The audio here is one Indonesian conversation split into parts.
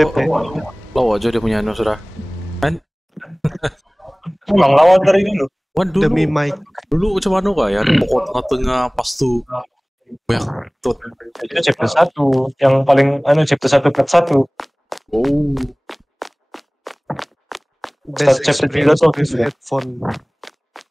Pepe. Bawa aja dia punya anu sudah. Kan? Emang lawan dari dulu. Wan dulu, Demi Mike. dulu macam mana kah ya? Ada pokok tengah-tengah, pas tuh banyak tut. Itu chapter satu, yang paling anu chapter satu part satu. Oh, Best chapter tiga tuh, headphone.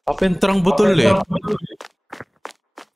apa yang terang betul deh?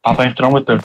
Apa yang terang betul?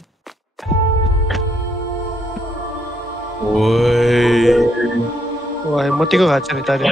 Woi, Wah, mau tiga gak cerita deh?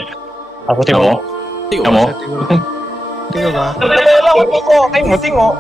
Aku tengok. Tengok. Tengok. Tengok gak? Tengok, tengok.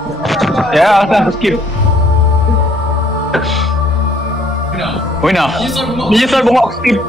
Ya, aku skip. Ini Menyesal bengok skip.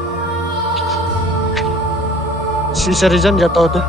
Si Serizan gak tau tuh.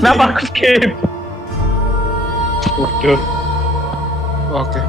Kenapa aku skip? Oke. Oke.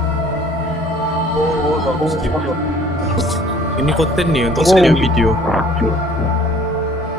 Oh, aku skip. Ini konten nih untuk Oh. saya video.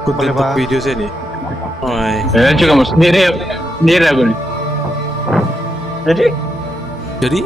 Konten Boleh, untuk Pak. video saya nih. Oi. Ya juga mas, sendiri sendiri aku nih. Jadi, Jadi,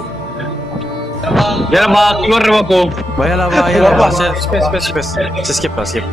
dia lama keluar sama aku. bayarlah, bayarlah. Pak. Saya space, space, space. Saya skip lah, skip.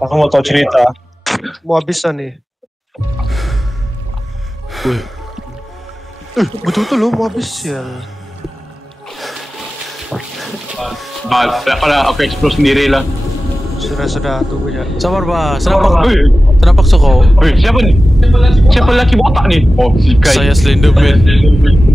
Aku mau tahu cerita. Mau habisan nih. Wih, Eh, betul-betul lu mau habis ya. Bah, kalau aku explore sendiri lah. Sudah-sudah tunggu ya. sabar, Pak. Kenapa, Wih, kenapa paksa kau? wih, siapa nih? Siapa lelaki botak nih? Oh, si Kai. Saya Slenderman.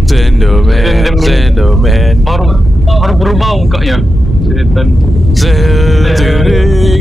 Slenderman, Slenderman. baru baru berubah mukanya. Setan. Slenderman.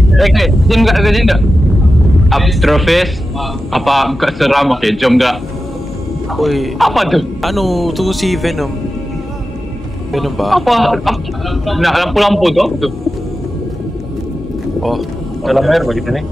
Eh, eh, jom enggak, jom enggak. Abstrofes, apa muka seram? Oke, jom enggak. Woi, Apa tuh? anu tunggu si Venom. Ganun ba? Apa? Na, lampu-lampu to? Oh. Dalam air ba kita ni?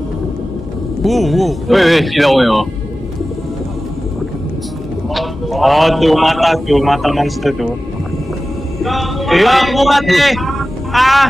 Wow, wow. Weh, weh, sila ko oh. yun. Oh, tu mata, tu mata monster tu. Eh, Lampu mati! Ah!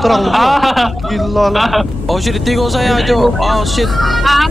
Terang mo. Ah! Gila lang. Oh shit, itigo saya, Jo. Oh shit. Ah!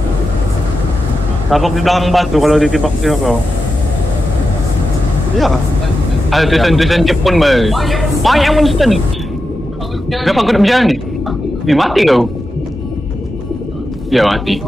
Tapok di belakang batu kalau ditipak sila ko. Iya ka? Ada tulisan-tulisan Jepun mah. Banyak monster ni. Kenapa aku nak berjalan ni? Ni mati kau. Ya mati.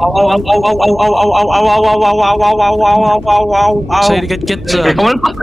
Sedikit kit. Kamu lepas.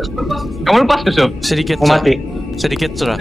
Kamu lepas tu sir. Sedikit sir. Mati. Sedikit sudah.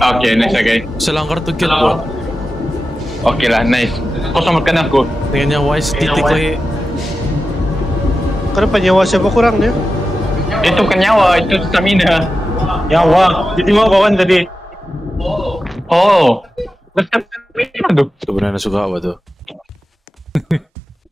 Okay, nice okay. Selangkar tu kit. Okay lah, nice. Kau selamatkan aku. Dengan wise titik lagi. Kenapa nyawa siapa kurang dia? Itu bukan nyawa, itu stamina. Nyawa. Jadi mau kawan tadi. Oh. Stamina tu. Sebenarnya suka apa tuh?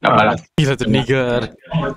Tak apa lah. Gila tuh.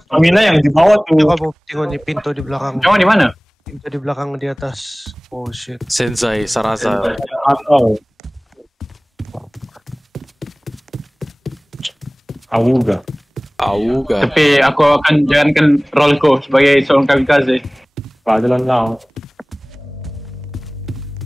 Stamina yang di bawah tuh. Coba mau tengok nih pintu di belakang. Nyawa di mana? Pintu di belakang di atas. Oh shit. Sensei Sarasa. Atau. Auga. Auga. Tapi aku akan jalankan roleku sebagai seorang kamikaze. Padalan now.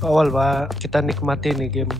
Awal pak kita nikmati nih game.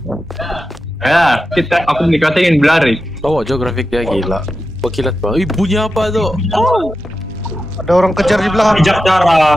Ya, kita aku menikmati berlari. Bawa jo grafik dia gila. Pekilat bang. Ih bunyi apa tuh? Oh. Ada orang kejar di belakang. Pijak darah.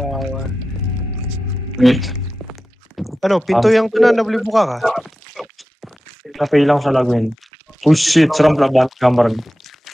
Ano, pintu yang tuna anda boleh buka kah? Tapi hilang sa lagu ini. Oh shit, seram pula banget gambar.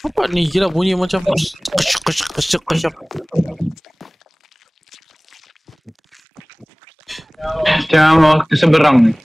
Apa nih gila bunyi macam kesyuk kesyuk kesyuk kesyuk. Jangan mau ke seberang nih.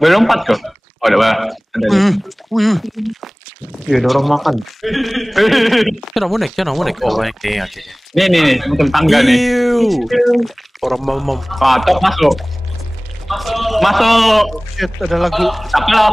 Boleh lompat kok? Oh, ada apa? Ada. Wih, Iya, ada orang makan. Kenapa mau naik? Kenapa mau naik? Oh naik akhirnya. Nih, nih, macam tangga nih. Orang mau mau. Ah, top masuk. Masuk. shit ada lagu. Apa lah?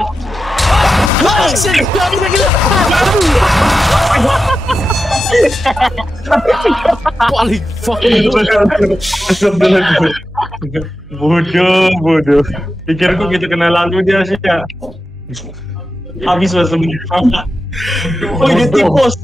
Paling fucking bodoh, bodoh. Pikirku kita kenal lalu dia sih ya. Habis masa Oh, dia tipos.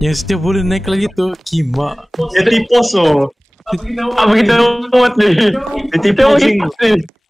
yang setiap boleh naik lagi tuh Kima. Dia tipos oh. Apa kita buat nih? Dia tipos.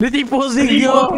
Dia tipe sih yo.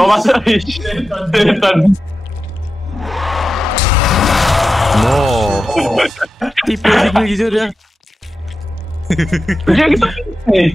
Oh, masa Setan. No. Tipe sih gitu dia. Dia kita nih.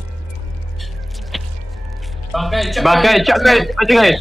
Bagai, cak guys, maju guys,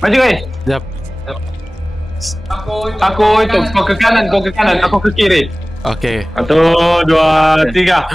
maju guys. Siap. Aku itu, kau ke kanan, kau ke kanan, aku ke kiri. Oke. Satu, dua, tiga.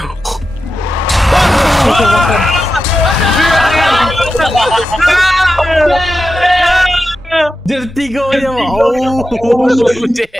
Jadi tiga mau. Oh, ya.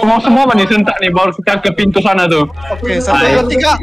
Semua semua mana sentak nih, baru kita ke pintu sana tuh. Oke, satu dua tiga.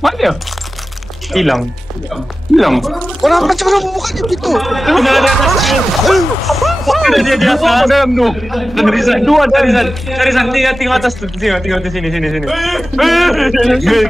Mana dia? Hilang. Hilang. Orang macam mana pintu? Udah ada Ada dia di atas. Dalam tuh. Dari sana dua dari sana. Dari sana tiga tiga atas tuh. Tiga tiga di sini sini sini.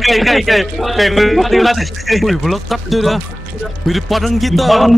Kai kai kai. Kai tiga atas. Wih, melekat dia dah. Di padang kita. Dua.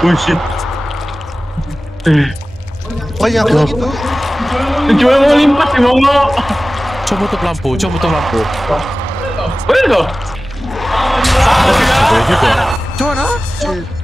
Oh shit. Banyak lagi tuh. Cuma mau limpat sih mau mau. Coba tutup lampu, coba tutup lampu. Boleh juga. Coba nah.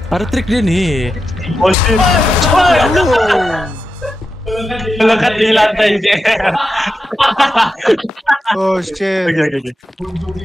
Ada trik dia nih. Oh shit. Melekat di lantai. Oh shit. Oke oke oke.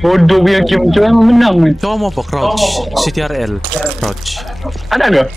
Bodoh punya Kim cuma emang menang nih. Coba mau apa? Crouch. CTRL. Crouch. Ada nggak?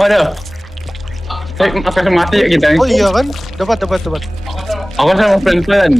Oh ada. Eh, apa mati ya kita? Oh iya kan? Dapat dapat dapat. Aku sama pelan-pelan.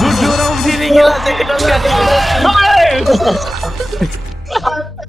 Bodoh orang berdiri gila.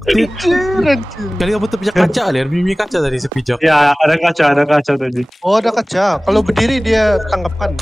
Anjir. Kali kamu tuh pijak kaca kali. Ada mimi kaca tadi sepijak. Ya, ada kaca, ada kaca tadi. Oh ada kaca. Kalau berdiri dia tangkapkan.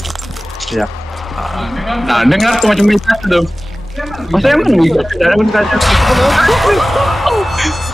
Ya. Nah, dengar tuh macam minta tuh. Masa emang pun kaca.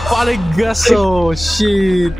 Paling gas oh shit.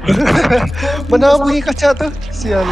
Mana bunyi kaca tuh? Sial.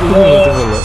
Tunggu lo.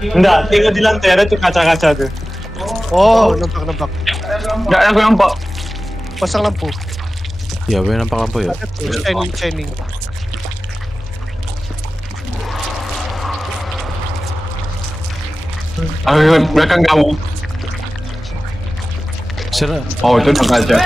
Enggak, tinggal di lantai ada tuh kaca-kaca tuh. Oh nampak nampak. Enggak, aku nampak. Pasang lampu. Ya, gue nampak lampu ya. Shining shining. Aku ikut belakang kamu. Serah. Oh, itu udah kaca.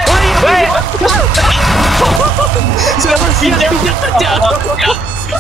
Siapa sih yang pijak?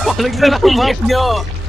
Paling.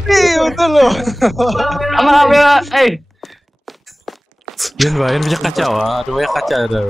Ih betul loh. Apa apa? Eh, Yan ba, yan pijak kaca wah. Banyak kaca ada.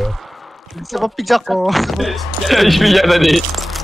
Siapa pijak kok? pijak tadi.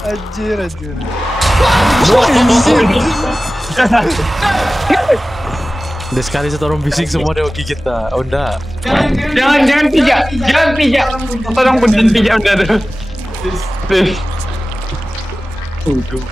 Anjir anjir. Udah sekali satu orang bising semua dia hoki kita. Oh enggak. Jangan jangan pijak, jangan pijak. Tolong punten pijak udah tuh. Please. Udah.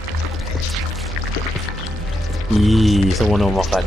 Ih, semua mau makan.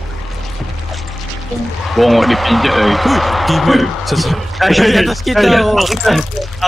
Bongok dipijak lagi. Gimana? Sesuai. Di atas kita. oh.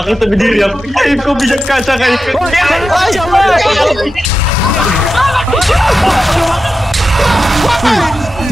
Aku tuh berdiri aku. Eh, kau pijak kaca kayak ikut. Dia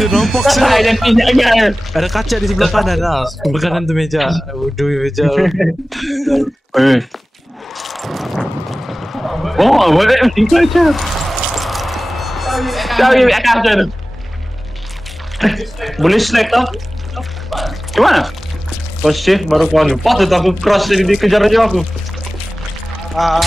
nampak sih. Saya dan pijaknya. Ada kaca di sebelah kanan. Ah, sebelah kanan tuh meja. Waduh, meja. Eh. Oh, boleh di kaca. Cari kaca tuh. Boleh snack tau? Gimana? Oh shit, baru kau anu. Patut aku cross jadi dikejar aja aku. Ah.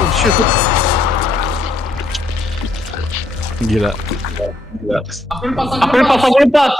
Oh shit. Gila. Aku lepas, aku lepas.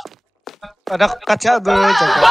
Ada kaca tuh jaga.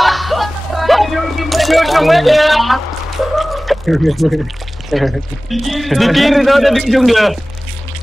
Di kiri tau ada di ujung dia.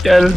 Jal.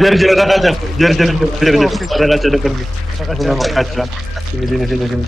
Biar jalan ada kaca, biar jalan biar jalan ada kaca depan gue. Ada kaca. Sini sini sini sini.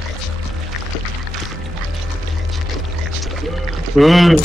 Uh.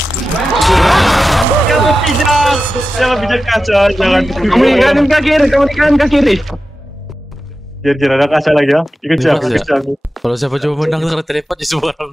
Jangan pijak, jangan pijak kaca, jangan. Kamu di kanan ke kiri, kamu di kanan ke kiri. Biar jalan ada kaca lagi ya. Ikut ya? ikut. Kalau siapa coba menang karena teleport ya semua orang.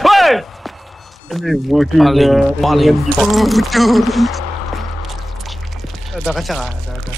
Hei! Bodoh Paling lah. paling. Ada kaca nggak? Ada ada.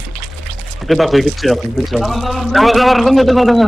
Ikut aku, ikut ikut. Sabar, sabar, tunggu, tunggu, tunggu.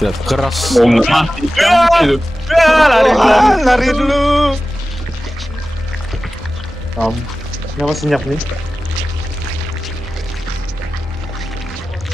Gila, keras. Oh, mati. Ya, ah, lari dulu. Om, kenapa senyap nih?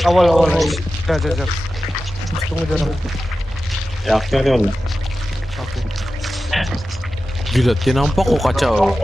Awal awal. Dah, dah. Tunggu. Ya, oke, oke, Gila, dia nampak kok kacau.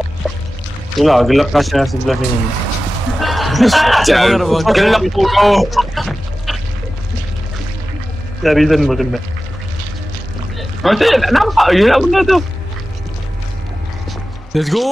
Gila, gelap kaca sebelah sini. Jangan, gila kacau. Cari dan bukan Maksudnya nampak je lah benda tu. Let's go.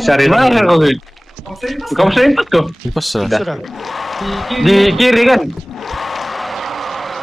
Cari Mana dan. kau tu? Kau mesti empat kau? Lepas lah. Di kiri kan?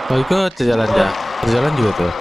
Oh ikut terjalan dia. Terjalan juga tuh.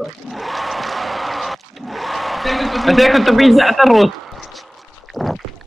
Nanti aku terpijak terus.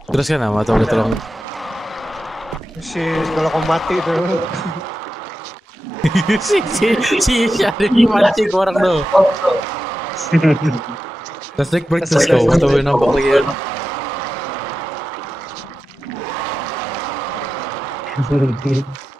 Teruskan nama atau boleh tolong. Si kalau kau mati tuh. Si si si ada di mancing orang tuh. Let's take break let's go. Atau boleh nampak lagi. kan?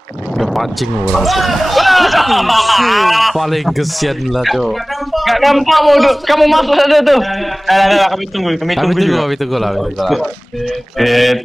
Udah pancing orang. Paling kesian lah tuh. Gak nampak bodoh. Kamu masuk saja tu. Dah, dah, dah, kami tunggu, kami Kami tunggu kami tunggu lah, kami tunggu lah. Eh,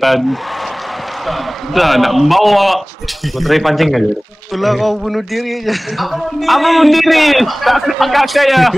tan. Dah nak bawa. Try pancing kali. Itulah kau bunuh diri aja. Apa sendiri? Tak kakak saya.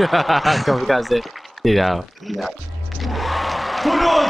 Kami kasih. Tidak.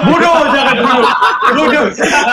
Bodoh, jangan bodoh. Bodoh.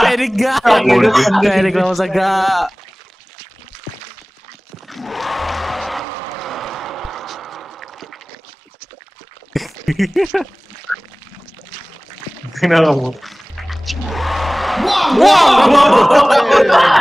Erik gak. Erik lah masa gak. Kenapa kamu?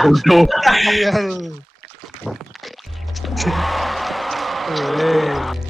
Bodoh. Sial. Eh.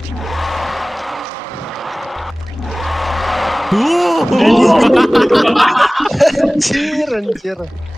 Anjir, anjir. Kami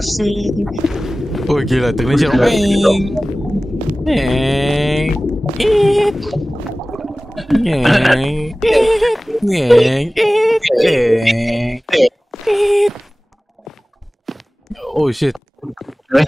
Sih. Oh gila, Indonesia. Wing. Neng. It. Neng. It. Neng. It. Neng. It. Oh shit. Eh?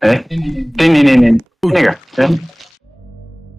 Eh? Ini, ini, ini. Ini kah? Eh?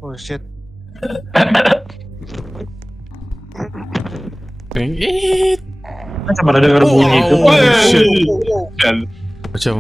Oh shit. Neng. Kan sama ada dengar bunyi itu. Oh, oh, oh, oh Dan macam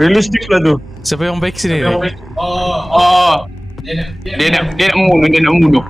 realistik lah tuh. Siapa yang baik sini? Yang baik? Oh, oh. Dia nak dia nak dia nak membunuh, dia nak membunuh.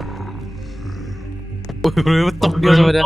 Wih, dia sama dia.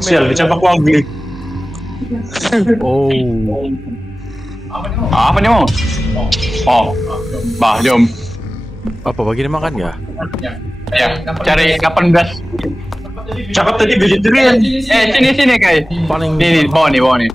Sial, aku wagli. Oh. Apa nih mau? Oh. Bah, jom. Apa bagi dia makan ya? Ya, cari 18. Cakep tadi vegetarian. Eh sini sini guys. Paling ini bawah nih bawah nih.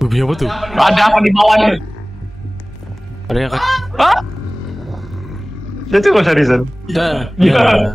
Babi apa tuh? Ada apa di bawah nih? Ada yang kak. Ah? Dia tuh Mas Arizan. Dah. Ya.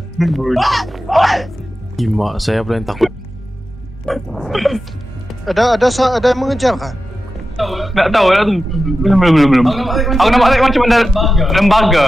Gimana? Saya paling takut. Ada ada ada yang mengejar kah? Nggak tahu, ya. belum belum belum belum. Aku nampak cuma ada lembaga.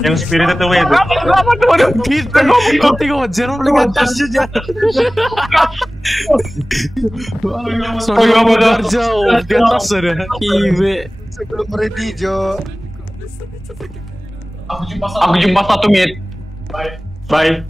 Yang spirit itu tuh. Apa apa tu? Aduh. Kita, kau tengok Jerome paling atas aja. Sampai Oh, kamu iya, jauh di atas ada. Kibe. Sebelum ready Jo. Aku jumpa satu minit. Bye.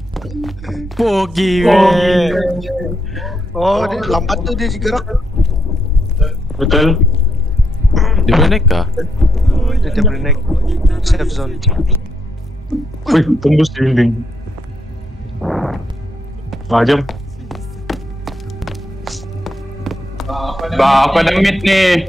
Po kibe. Oh, dia, lambat tuh dia gerak. Betul. Di mana kah? Boleh naik safe zone. Wih, tembus dinding. Macam. Bah, aku ada meet ni.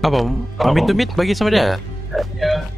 Apa? Pamit to meet bagi sama dia?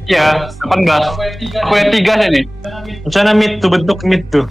Ya, 18. Aku ada tiga sini. Macam mana meat tuh bentuk meat tuh?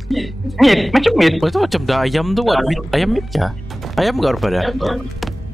Meet, macam meet. Oh, itu macam dah ayam tuh, ayam meat ya? Ayam gak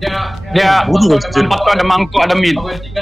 rupanya? Dia Waduh, tempat tu ada mangkuk, ada meat.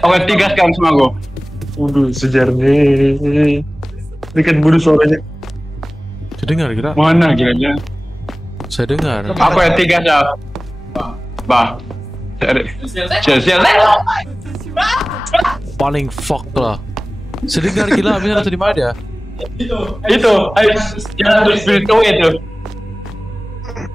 Aku ada tiga sekarang sama aku. Waduh, sejarahnya. Ini kan bunuh suaranya. Saya dengar kira. Mana kiranya? Saya dengar. Aku ada tiga sah. Bah. Sial, sial. Paling fuck lah. Sedengar gila, bisa langsung di mana dia? Itu, ayo, yang spirit away itu.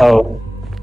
Oh.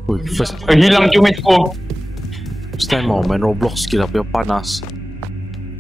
Wih, first, Eh, Hilang cumitku. Time mau main Roblox gila, dia panas.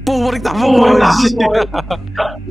Tak boys.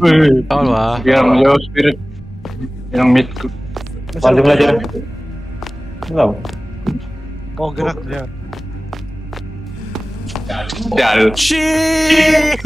Wih, Tahu lah. Yang jauh spirit. Yang mitku. Lanjut belajar. Enggak. Oh gerak dia. Sial. Shit.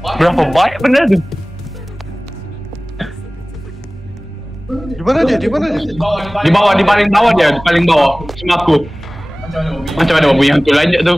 Berapa banyak bener tuh? Di mana dia? Di mana dia? Di bawah, di paling bawah dia, di paling bawah. Sama aku. Macam ada babu yang tu lanjut tu.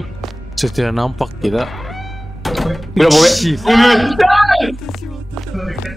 Saya tidak nampak kita. Berapa banyak? Shit.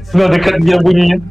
Sudah dekat dia bunyinya.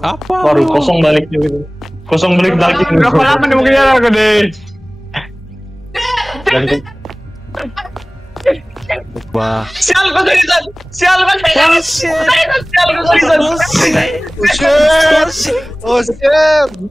Apa? Baru kosong balik dia gitu. Kosong balik lagi. Berapa lama dia mungkin jalan aku deh? Wah. Sial kau seriusan. Sial kau seriusan. Sial kau seriusan. Oh shit! Oh shit!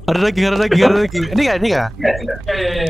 Ada lagi, ada lagi, ada lagi. Ini kan, ini kan?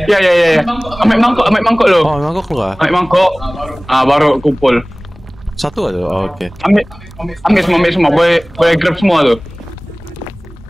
Ya ya ya ya. Ambil mangkok, ambil mangkok lo. Oh, memang kok keluar. Ambil mangkok. Ah baru kumpul. Satu aja. Oh, oke. Ambil ambil semua, ambil semua. Boleh boleh grab semua tu.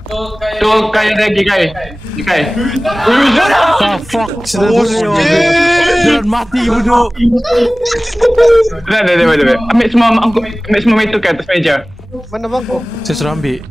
Tu kai lagi kai. Kai. Ah, fuck. Sudah Oh, bodoh. shit. Jangan mati bodoh. Dah dah dah dah. Ambil semua mangkok, ambil semua itu ke atas meja. Mana mangkok? Saya sudah ambil.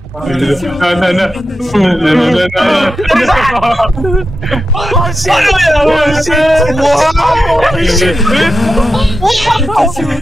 Nah nah nah. Nah nah nah. Oh shit. Oh shit.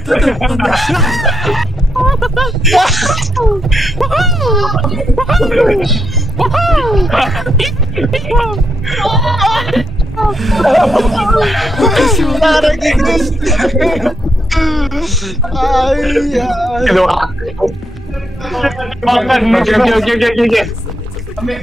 Ada Inggris. Okey okey okey okey okey.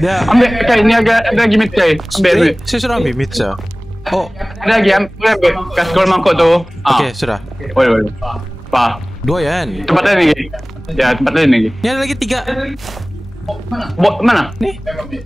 Dia. Ambil ada kai. Ambil. Eh, sudah ambil. Oh, ambil ambil. Kas kol mangkok tu. Ah. oke sudah. Boleh boleh. Pa. Dua ya? Tempat lain lagi. Ya, tempat lain lagi. Ini ada lagi tiga. Bo, mana? Nih,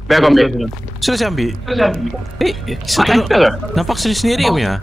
Biar aku ambil. sudah saya ambil. Eh, Ah, ke? nampak sendiri sendiri kamu ya?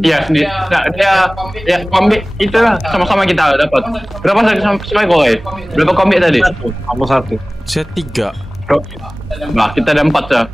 Iya, sendiri. Nah, dia, ya, kau ambil itu lah. Sama-sama kita dapat. Berapa saya sama sama kau eh? Berapa kau ambil tadi? Kamu satu. Saya tiga. Nah, kita ada empat sah.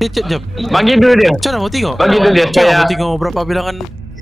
Eh, cek jap. Bagi dulu dia. Cara mau tengok? Bagi dulu dia supaya. mau tengok berapa bilangan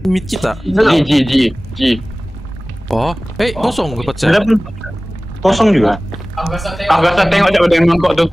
meat kita? G G G G. Oh, eh kosong tempat saya. Ada pun kosong juga. Aku rasa tengok jap dengan mangkok tu.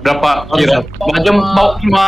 Berapa kira? Macam bau cuma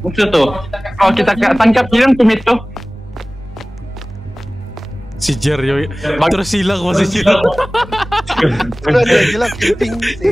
unsur tu. Kalau kita ka- tangkap hilang tumit tu. Si Jer yo. Terus hilang masih hilang. Sudah dia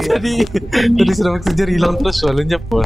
tadi tadi sudah maksud Jer hilang terus soalnya apa?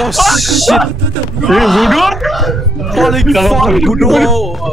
Oh shit. Eh, bodoh. Paling fuck bodoh.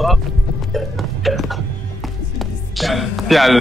Sial.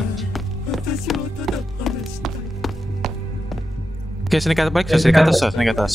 Oke, sini ke atas balik, sini ke atas, sini ke atas.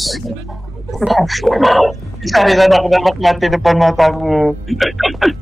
Cari sana aku dapat mati depan mataku.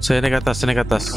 Saya naik atas, saya naik atas.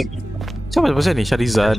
Siapa siapa saya ni? Syarizan.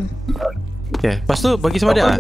Oke, pas tu bagi sama dia.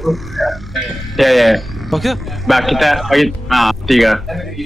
Ya ya. Oke. Bah kita bagi ah tiga.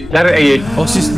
Cari lagi. Oh sis.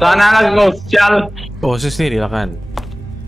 Sana lagi kau sial. Oh sis sendiri lah kan.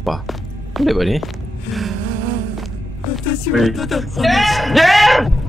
Wah. Boleh ni?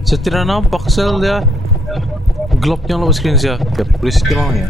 Tidak nampak sel dia. Globnya lo screen saya. Ya, polisi hilang ya.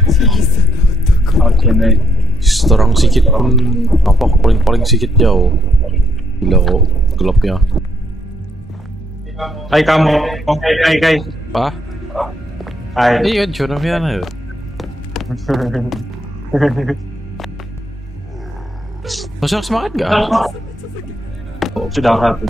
Oke nih. Terang sikit pun nampak paling-paling sikit jauh. Gila kok gelapnya. Hai kamu. Oh, hai hai hai. Ah? Hai. Eh, kan cuma pian ya. Masuk semangat gak? Sudah satu.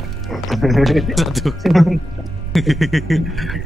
Satu.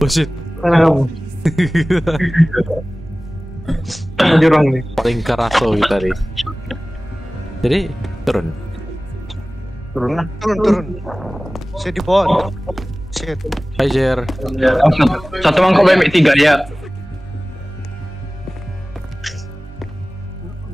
oh shit. Kamu jurang nih. Paling karaso kita nih. Jadi turun. Turun lah. Turun turun. Saya di bawah. Shit. Hai Jer. Satu mangkok bebek tiga ya.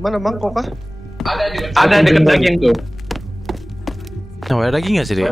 Mana mangkok kah? Ada dekat daging tuh. Nah, ada daging nggak sih, Dek?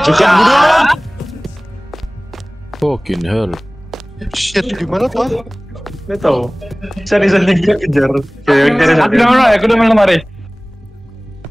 Cukup budak. Fucking hell. Shit, gimana tuh? ah? Nggak tahu. Sarisan tiga kejar. Aku udah mana? Aku udah mana lemari.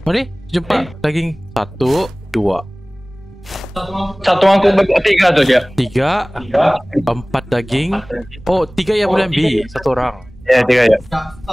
Mari, jumpa daging satu, dua, Satu mangkuk bagi tiga tuh ya. tiga, empat daging. Oh, tiga ya boleh ambil satu orang. Ya tiga ya.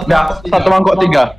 Enggak, satu mangkuk tiga.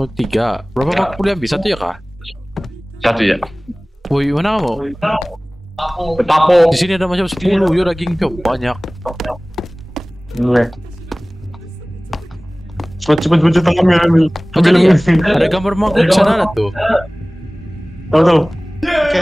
Oh, tiga. Berapa mangkuk boleh ambil? Satu ya kah? Satu ya. Woi, mana kamu? Betapo. Di sini ada macam 10 ya daging yo banyak. Gue. Cepet cepet cepet cepet ambil ambil. Oh, jadi ya? Ada gambar mangkuk sana ada tuh. Tahu tahu. Oke,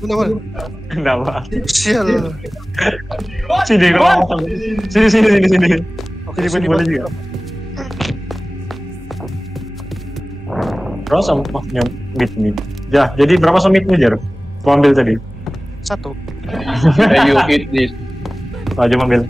mana mana? Kenapa? Sial. Sini kalau sini sini sini sini. Oke sini sini, boleh juga. Berapa sama meat meat? Ya, jadi berapa sama meatnya Jar? Gua ambil tadi. Satu. You eat this. Aja ambil.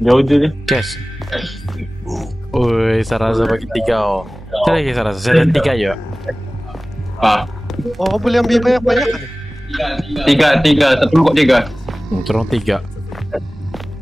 Jauh dulu deh. Cash. Woi, Sarasa bagi tiga oh. Saya lagi Sarasa, saya ada tiga ya. Ah, Oh, boleh ambil banyak-banyak kan? tiga tiga satu mangkuk tiga. Hmm, Turun tiga.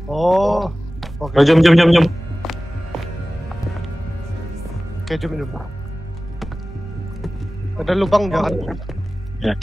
Oh. Oke, Oh, jom jom jom jom. Oke, jom jom. Ada lubang jangan. Ya.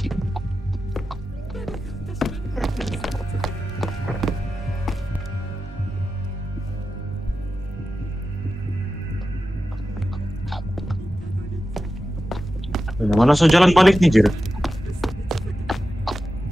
Mana so jalan balik nih Jir?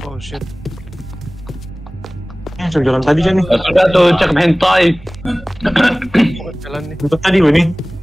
Oh shit. Eh, so jalan tadi kan nih. Ah, Sudah tuh cek hentai. Oh, jalan nih. Untuk tadi nih.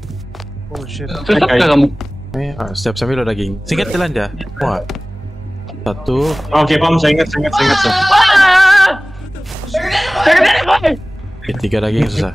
Oh shit. Susah Oke. kamu? Eh, ah, ada daging. Singkat jalan ya. Wah. Satu, Oke, paham. Saya ingat, saya ingat, saya ingat. Sob. eh, tiga daging susah.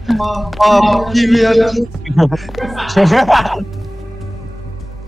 Oh, gimana?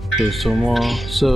Itu semua se.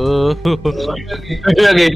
Lagi.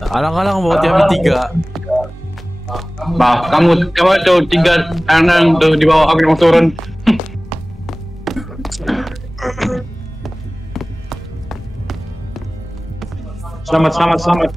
Alang-alang bawa tiap tiga. Bah, kamu kamu tuh tiga anak tuh di bawah aku mau turun. Selamat, selamat, selamat.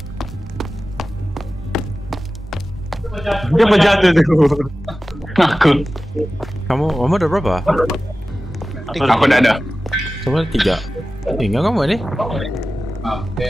Dia berjatuh tuh. Aku, Kamu, kamu ada berapa? aku udah ada. Cuma ada tiga. Eh, enggak kamu ini?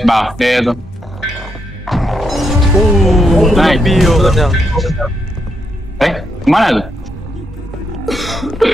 Bah, dia tuh. Oh, Nice. bio kadang. Eh, ke mana tuh?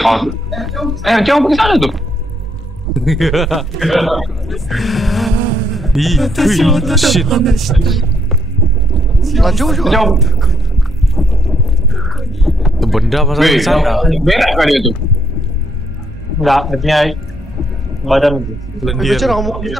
Oh, eh, jangan pergi sana tuh. Ih, shit. Jauh. Itu benda Wih, di sana. berak kah dia tuh? Enggak, dia punya badan tuh. Lendir. Bisa.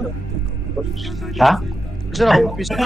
Hah? Bisa.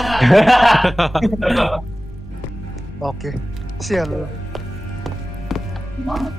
Oke. Sial.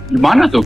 Di mana tuh?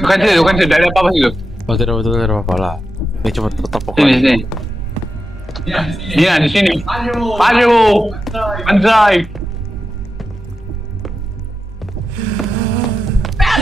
Bukan situ, bukan situ. Ada apa-apa situ. Oh, tidak betul tidak apa-apa lah. Ini cuma tetap Sini, pokoknya. sini. Iya, di sini. Maju. Anjay. Ah,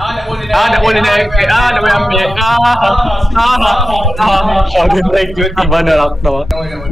tak boleh naik. Ah, tak boleh. Ah, ah, ah, ah. Oh.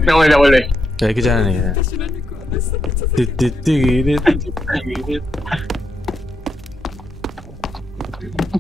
Tak boleh, tak boleh. Kayak ke jalan nih. Tit, tit, tit, tit.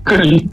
Kering.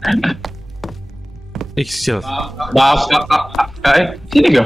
Eh, sial. Maaf, ah, eh, sini ke?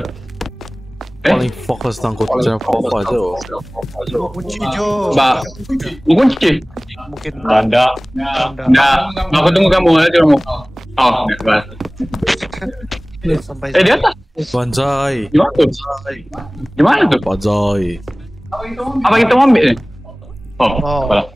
Paling fokus tangkut jangan apa aja. oh. Kunci. Mbak. mau kunci? Mungkin. Anda Nggak, aku tunggu kamu aja kamu. Oh, sampai Eh, di atas. Banzai. Di mana tuh? Di mana tuh? Banzai. Apa kita mau ambil nih? Oh, Oh. salah.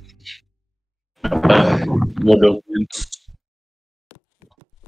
Bodoh.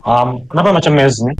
Um, kenapa macam mes nih?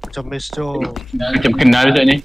macam mesto. Macam kenal saja ni.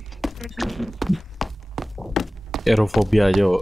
Aerofobia aja. oh.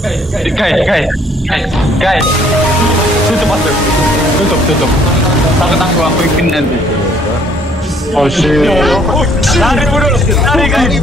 Guys, guys, guys, guys. Tutup mata. Tutup, tutup. Takut aku aku ikin nanti. Oh shit. Lari bro, lari guys.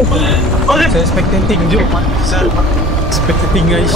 Saya spectating je. Spectating guys.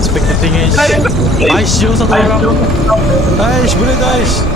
Spectating guys. Satu orang. Aish, boleh guys.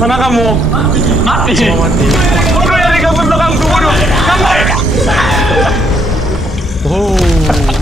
Mana kamu? Mati. Semua mati. Bodoh belakang bodoh. Kamu. Oh,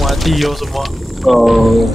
mati yo semua. Oh.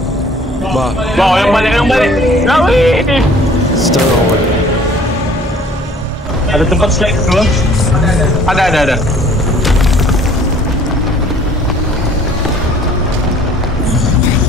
Bah, yang balik, yang balik. Lari. secara Ada tempat slide. Ada, ada, ada.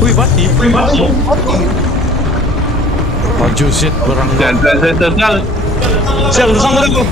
Wih, mati. Wih, mati. Maju shit, berang Dan, dan, dan, dan, dan. Sial, sama aku.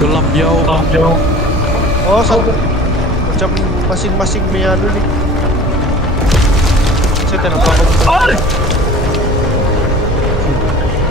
gelap jauh. Oh, satu. Macam masing-masing punya anu nih. Saya tidak tahu.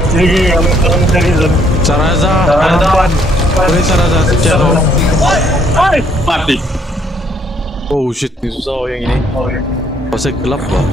Jadi, kamu kamu cari zone. Boleh Saraza secara. Mati. Oh shit, ini susah oh yang ini. Pasal gelap lah.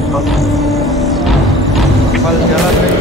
Jalan nih.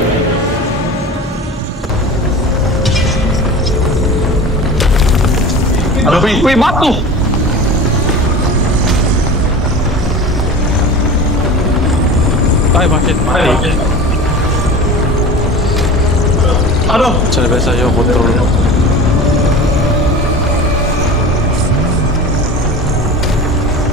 Ada wih, wih, batu. Ay, bakit mati? Aduh. Cara biasa yo kontrol.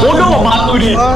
Bodoh batu ni. Ah.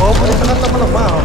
Oh, boleh tekan lama-lama.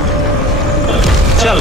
Sial.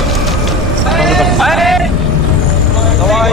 Kawai,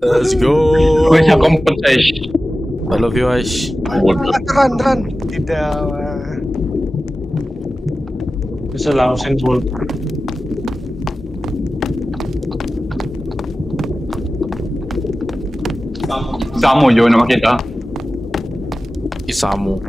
Let's go. Kawai. Let's. I love you Aish. Run, run. Tidak. Bisa langsung ball. Samo yo nama kita. Isamu.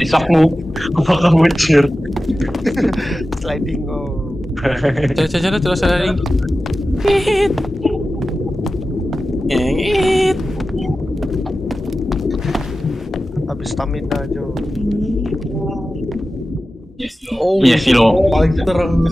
Isakmu. Apakah bocor? Sliding oh. Cara cara cara terus ring. Ngit. Ngit. Habis stamina aja. Oh, Iya silo. paling terang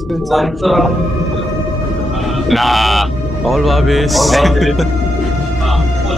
Nah. All habis.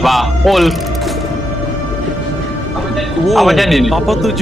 Bah, Paul. Wow, Apa jadi ni? Apa tuh?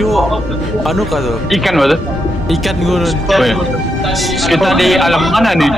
Anu kah tuh? Ikan betul. Ikan gurun. Weh. Kita di alam mana ni?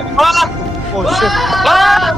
Oh shit. Ah!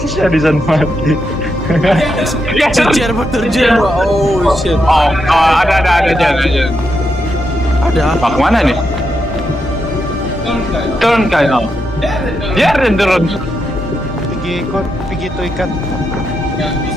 Si Sharizan mati. Cici apa terjun? Oh shit. Oh, oh, ada ada ada ada aja. Ada. Pak mana ni? Turun. Biar dia turun. Pergi ikut, pergi itu ikan.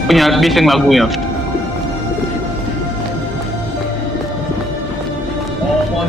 Punya bising lagunya.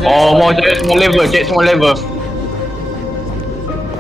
Oh, mau cek semua level, cek semua level.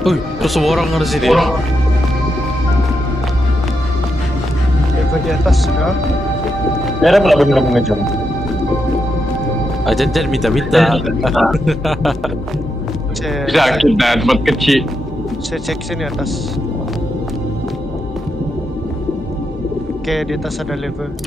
Uy, terus semua orang ada sini. Level di atas ya. Merah pula benar kamu ngejar. Ajan jangan minta-minta. Cek, Bisa kita tempat kecil. saya cek sini atas. Oke, di atas ada level.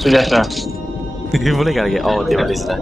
Sudah sah. boleh nggak lagi? Oh, dia boleh sudah.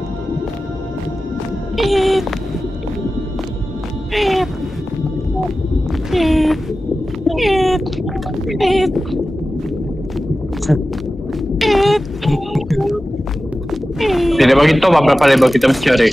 Tidak bagi tahu berapa level kita mesti cari.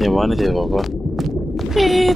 Yang mana sih bapak?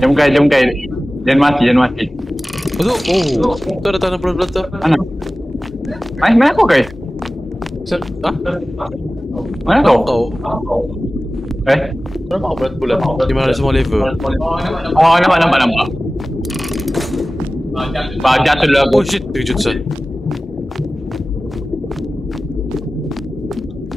Jam kai, jam kai. Jangan mati, jangan mati. Oh, oh, tu ada tanda bulan-bulan tu. Mana? Eh, mana kau kai? Set, ah? Mana Tahu kau? kau? Eh? Berapa bulan-bulan? Di mana semua level? Oh, nampak, nampak, nampak. Bah, jatuh aku. Oh shit, terkejut saya.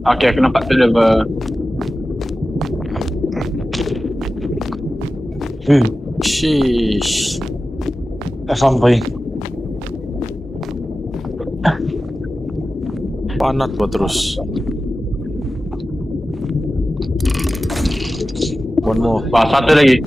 Okay, aku nampak tu level. Sheesh. Eh, sampai. Panat buat terus. One more. Wah, satu lagi.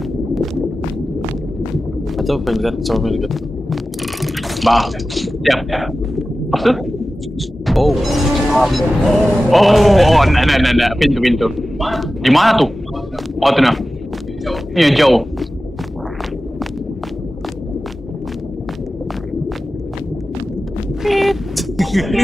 Atau pengen dekat sama pengen dekat. Bah. Siap. Masuk. Oh, Oh, oh, nah, nah, nah, nah. Pintu, pintu. Di mana tuh? Oh, tuh nah. Ini yang jauh.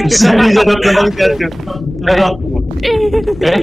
Sari sa dapat ng jatuh. Eh?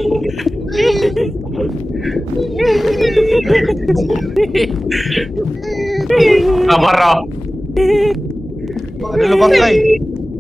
Kabar ah. Ada lubang.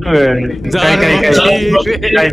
Kay, kay, kay. Kay,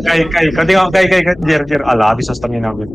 kay, kay. Kau tengok, kay, kay, kay. Jer, jer. Alah, habis stamina aku.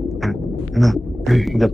Sekejap.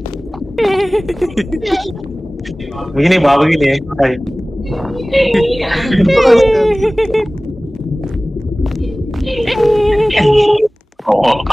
Begini, bah, begini. Kay. Oh.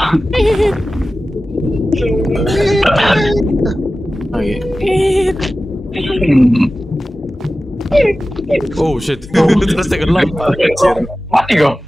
okay. Oh shit. terus tengok lompat. Mati kau.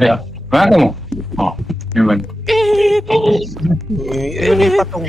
Ya. Mana kamu? Oh, gimana? Ini patung.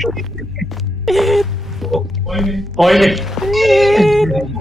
Oh, ini.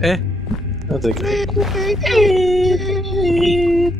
Eh. Nanti.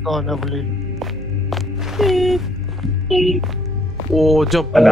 Oh, na boleh. Oh. Ada.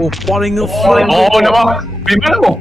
Oh, paling. Oh, nama. Di mana kau?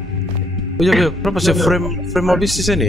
Oh, iya, iya. Berapa sih frame frame habis di sini?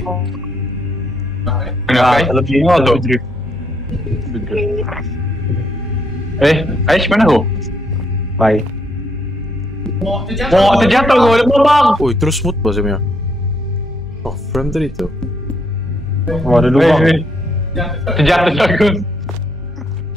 Kenapa? Ah, lebih tuh. lebih drift. Eh, Ais mana kau? Bye. Oh, terjatuh kau. Lepas bang. Oh, terus smooth bahasanya. Oh, frame tadi tuh. Oh, ada lubang. Eh, eh. Terjatuh aku.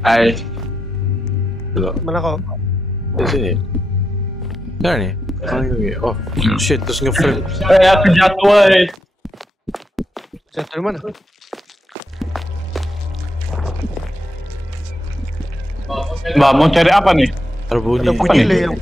Ais. Tuh, Mana kau? di sini. Ini. Oh, shit, terus nge-frame. Eh, aku jatuh. Eh. Jatuh di mana? Mbak, mau cari apa nih? Ada bunyi. Ada bunyi nih? yang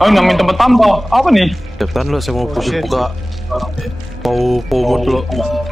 Oh, namain tempat tambah. Apa nih? Depan lo, saya mau Oh, shit. buka. Mau mood lo.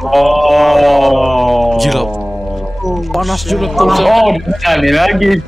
Oh. Gila. Panas juga tuh. Oh, cari lagi.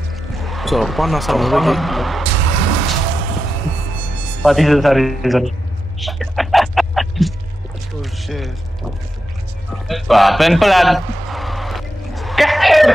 so panas sama lagi. Pati sa sari sa. Oh shit. Wah, pelan-pelan. KM!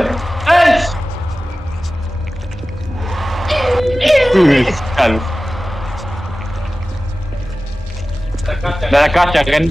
Ada kaca kan?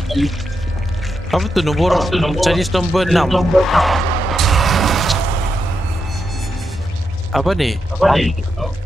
Apa tuh nomor Chinese number 6? Apa nih?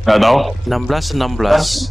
Gak tahu. 16 16.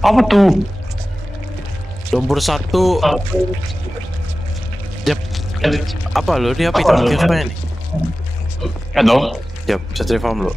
Apa tuh? Nomor satu Jap Apa lo? Ini apa itu? Ini apa nih? Gak tahu. Jap, saya cari farm lo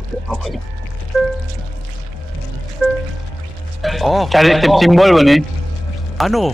Oh, Cari tip simbol bu nih. anu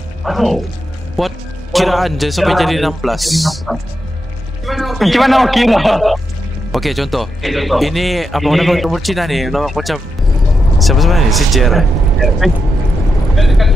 Buat kiraan Jangan sampai jadi 16 Gimana mau kira? Oke, contoh Ini apa nama nomor Cina nih? Nama macam Siapa sebenarnya nih? Si Jer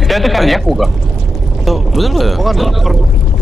Dia tekan ya aku kah? Tuh, betul gak ya? Bukan nomor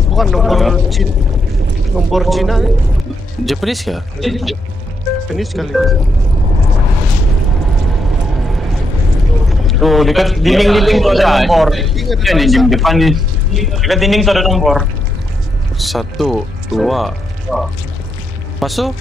bukan nomor Cina. Nomor Cina nih. Japanese kah? Ini sekali. Tuh, dekat dinding-dinding tuh ada nomor. Ya nih game depan nih. Dekat dinding tuh ada nomor. Satu, dua Masuk?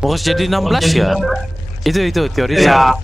Mau kasih jadi 16 ya? Itu, itu, teori Ya.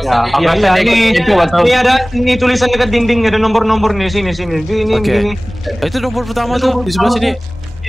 Ya, Apa iya, sih, ini, itu atau- ini ada ini tulisan dekat dinding ada nomor-nomor nih sini sini. Ini Oke. ini. Eh, Itu nomor pertama tuh di sebelah sini.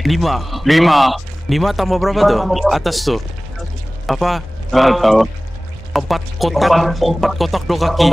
5. Lima. 5 tambah berapa tuh? Atas tuh. Apa? Gak tahu. Empat kotak, empat kotak dua kaki.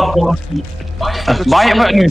Banyak banget nih.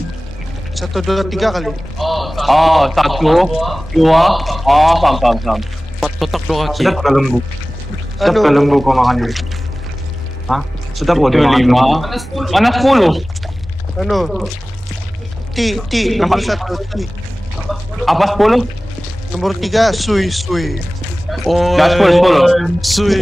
Satu dua tiga kali. Oh, satu, dua. Oh, paham, paham, paham. Empat kotak dua kaki. Sedap ke lembu. Aduh. ke lembu kau makan ini. Hah? Dia makan lima. Mana sepuluh? Anu. T T nomor satu T. Apa sepuluh? Nomor tiga Sui Sui. Oh, Dah sepuluh, sepuluh. Sui.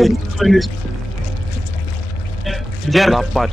Jer, 8.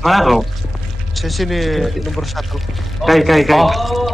mana kau? Saya sini nomor satu. Kai, kai, kai.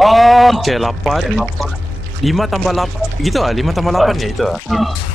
Oh, Oke, 8 5 tambah 8 Gitu ah, 5 tambah 8 ya itu ah.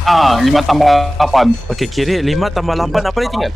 ah, 5 tambah 8. Oke, kiri 5 tambah 8 apa yang tinggal?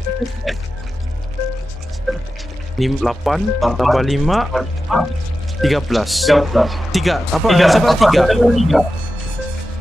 5, 8 tambah 5 13 3 apa? Siapa? Ada 3?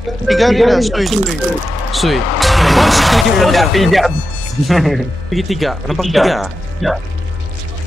Tiga lah, sui sui. Sui. Oh Tidak, tidak. Pergi 3 Nampak 3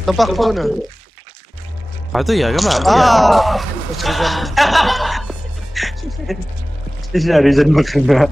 Nampak tuh nah. Ah tu ya gambar Ah, Iya, reason makanya.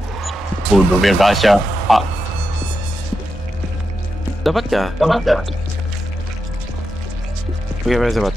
Bodoh, biar Gasha. Ah, Dapat kah? Oke, baik sahabat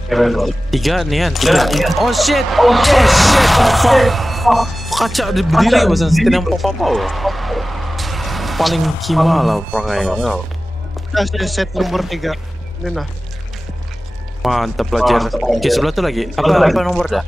Tiga nih kan, tiga. Oh shit. Oh shit. Fuck. Kaca dia berdiri bahasa sekitar papa-papa Paling kima lah perangnya kasih set nomor tiga. Ini nah. Mantap pelajar Oke sebelah tu lagi Apa apa nomor dah?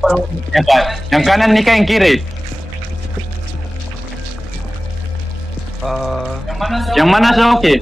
yang, kan- yang kanan ni kan yang kiri. Eh, Yang mana sih oke?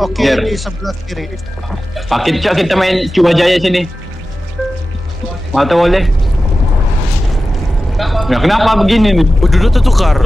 Oke, ini sebelah kiri. pakai cak kita main cuba jaya sini. Mata boleh. Ya, kenapa begini nih? Oh duduk tertukar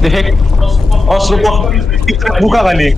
The heck? Oh, serupa. Buka kali.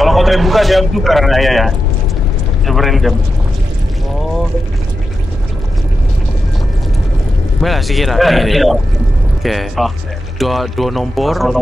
Kalau kau buka dia buka karena ya ya. Dia berendam. Oh, Baiklah sih kira ini Oke Ah. Dua, dua nombor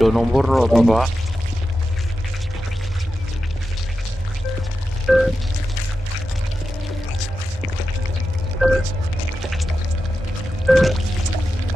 Dua nombor apa?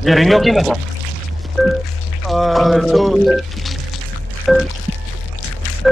Jadi ini oke nggak? eh, itu.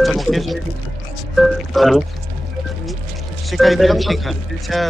Sih. Si Kai bilang tiga, jadi saya.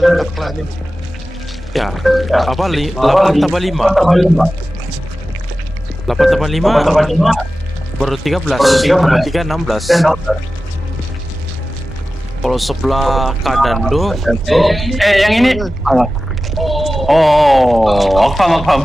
Ya Apa? Li, 8 tambah 5 8 tambah 5 Baru 13 Tambah 3 16 Kalau sebelah kanan tuh Eh, yang ini. Oh, aku paham, aku paham.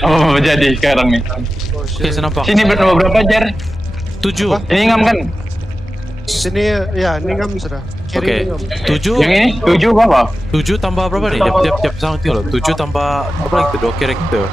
Apa jadi sekarang nih? Oh, Oke nampak Sini berapa berapa jar? 7 Ini ngam kan? Sini ya, ini ngam sudah. Kiri Oke. 7 Yang ini tujuh berapa? 7 tambah berapa nih? Jap, jap, jap, sama tinggal 7 tambah Apa lagi tuh? Dua karakter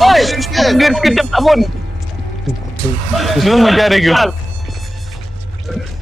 Oi, biar sekejap abon. Lu mencari gue.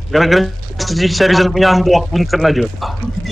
Gara-gara si Sharizan punya hantu aku pun kena juga.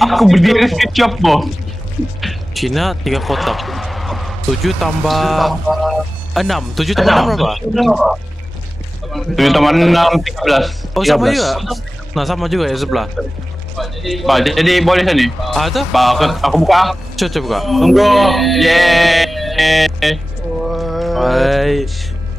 Aku berdiri sekejap boh. Cina 3 kotak 7 tambah 6 7 tambah 6 berapa? Tujuh tambah enam, tiga belas. Oh sama juga? Nah sama juga ya sebelah Bah, jadi boleh sini. Ah itu? Bah, aku, aku buka. Coba coba buka Tunggu. Yeay. Wah, Hai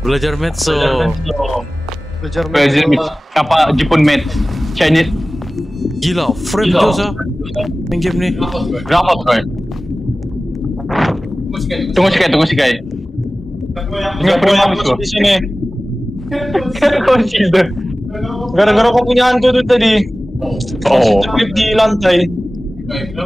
Belajar Metso belajar Brazil main. apa Jepun made Chinese Gila frame tuh sa Main game nih berapa tuh? Tunggu sekali, tunggu sekali. Nggak perlu habis kok. di Gara-gara kau punya hantu tuh tadi. Oh. Terklip di lantai.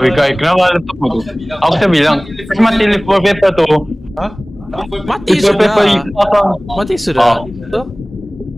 Wih, Kai, kenapa laptop tuh? Aku sudah bilang, terus mati lift wallpaper tuh. Mati Lift wallpaper sudah. dipasang. Mati sudah. Oh.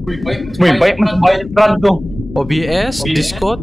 Wih, baik, baik terang tuh. OBS Discord.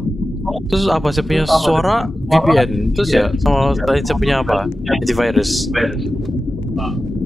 Terus apa saya punya suara? VPN Terus ya sama tadi saya punya apa? Antivirus.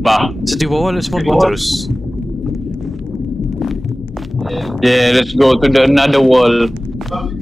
Bah, Terus di bawah semua terus yeah, let's go to the another world.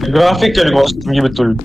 Grafik jadi kau tinggi betul.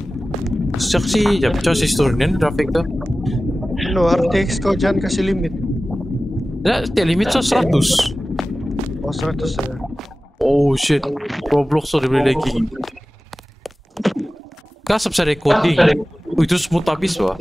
Sejak sih jam coba sih turunin grafik tuh No, RTX kau jangan kasih limit. Ya, tiap limit so 100 Oh, 100 ya. Oh shit, Roblox so dibeli lagi. Kasap sa recording. Uy, itu smooth habis ba?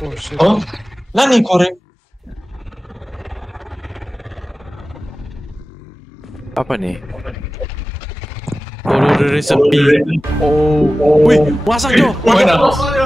Oh, shit. Oh, nani korek? Apa nih? Kalau ada resepi. Oh, wih, masak jo. Mana?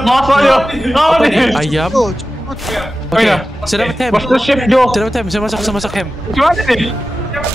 Masuk aja. Apa nih? Ayam. Oh. Oke, Mana? saya dapat ham. Master Chef Jo. Saya dapat ham. Saya masak, saya masak ham. Gimana nih?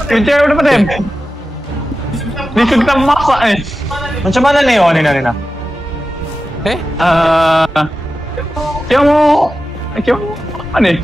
Kunci udah dapat em? Disuruh kita masak nih. Macam mana nih oh Nina Nina? Eh, Eh, kita mau, kita mau apa nih?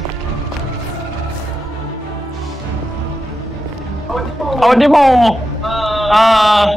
Oh, di mo. Ah.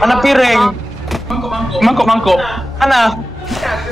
Anak piring. Mangkok, mangkok. Ana.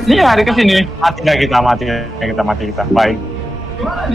Ini ada ke sini. Mati nggak kita, mati nggak kita, mati kita. Baik.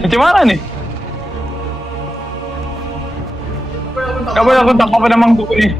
Macam mana nih? Gak boleh aku tak apa pada mangkuk ni.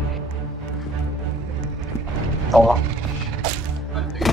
Tolong.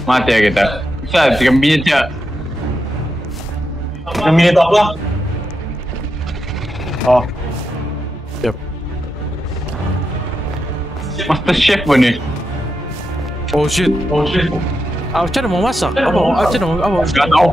Mati ya kita. Bisa, tiga minit ya. Yang minit apa? Oh, Master Chef pun ni. Oh shit. Oh shit. Ah, macam mana mau masak? Apa? Macam mana? Apa? Gak tahu.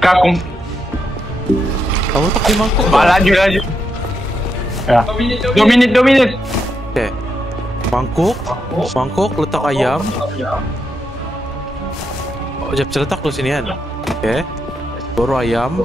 Kakung. Kamu tak di mangkuk. Pak laju laju. ya. Dua minit, dua minit. Okay. Mangkuk, mangkuk letak ayam. Oh, jap letak dulu sini kan. Oke. Baru ayam.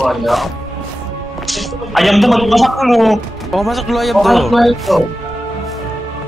Ayam tuh baru masak dulu. Oh, masak dulu ayam tuh.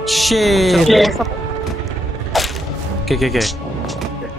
Shit. Oke, oke, oke.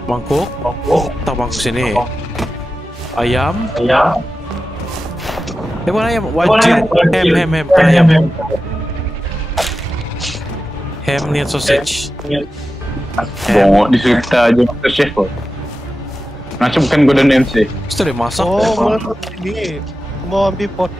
Mangkuk, letak mangkuk sini. Ayam. Ayam. Eh, bukan ayam. Wajib. Ham, ham, ham. Ayam. Ham niat sausage. Bongok disuruh kita aja Master Chef pun. Macam bukan Golden MC. Itu dia masak. Oh, eh. ini. Mau ambil pot.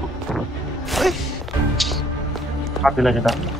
Mati lah kita.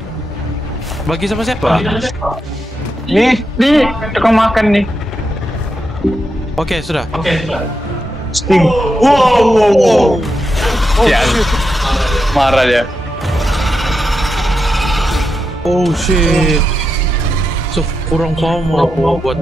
Bagi sama siapa? Nih, nih, tukang makan nih. Oke, sudah. Steam. Wow, wow, wow. Ya, marah dia. Oh shit. So, kurang paham aku buat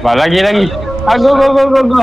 Bah, lagi lagi. Ah, go go go go go.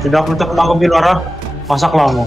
Tidak untuk mangkuk di luar. Ah. Masaklah mau.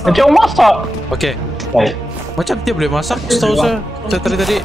Macam masak. Oke. Baik. Macam dia boleh masak setahu saya. Saya tadi tadi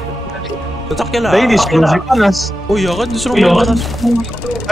letaknya lah. Tadi disuruh si panas. Oh iya kan disuruh makan.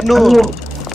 Anu,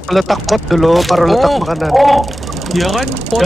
letak pot dulu, baru letak Oh. makanan. Iya kan? Pot.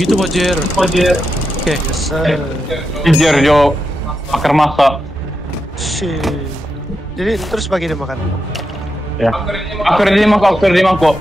Gitu Fajar. Oke. Yes, uh, Jujur Jo, akar masak. shit. Jadi terus bagi dia makan. Ya. Akar di mangkok, akar di mangkok.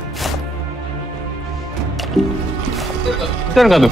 Betul nggak tuh?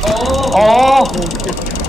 Oh,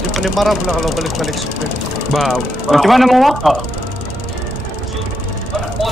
Dia paling marah pula kalau balik-balik supir. Bah, macam mana mau masak?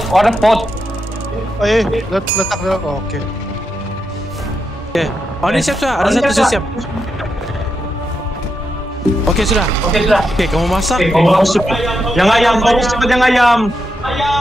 Oh, ada pot. Oh eh, let- letak dulu. Oh, Oke. oke. Oh ini siap sudah. Ada satu sudah siap. Oke sudah. Oke sudah. Oke kamu masak. Bagus cepat. Yang ayam, bagus cepat yang ayam.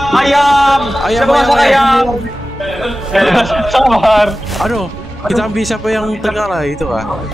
Ayam. Ayam, Siapa ayam, masak ayam. Sabar. Aduh. Kita ambil siapa yang tengah lah itu ah.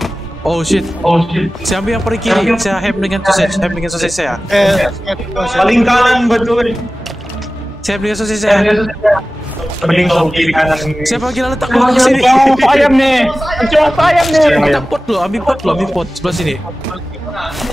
Oh shit. Oh shit. Saya ambil yang paling kiri. Saya ham dengan sausage. Ham dengan sausage saya. Eh, oh, saya- Paling kanan betul. Saya ambil sausage saya. Mending kau kiri kanan. Saya bagi letak ke sini. Ayam nih. Macam ayam nih. Letak pot dulu. Ambil pot dulu. Ambil pot sebelah sini.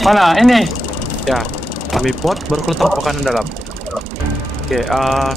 Mana? Ini. Ya. Ambil pot baru letak makanan dalam. Oke. ah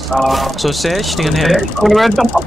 sausage dengan ham. Pot.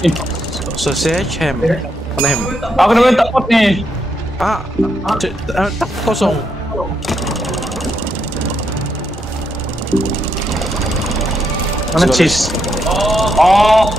Sausage ham. Mana ham? Aku bentak pot nih. Ah, ah, tak kosong. Mana cheese? Oh,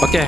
Oke.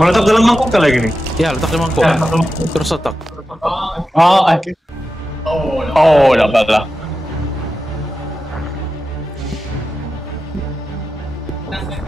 Meletak dalam mangkuk kali lagi nih. Ya, letak di mangkok. Terus letak. oh, eh. Oh, dapat lah.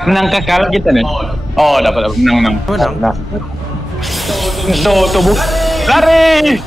Menang kakak kita nih. Oh, dapat dapat menang menang. Menang. Nah, Tuh, tubuh. Lari.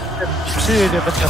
sini dia pecah.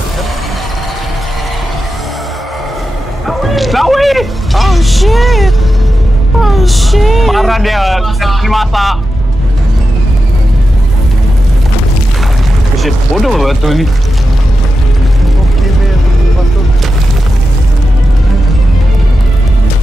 Lawi. Oh shit. Oh shit. Parah dia. Ini masak. Buset, bodoh batu ini.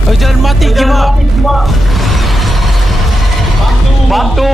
Oh, jangan mati gimana? Batu.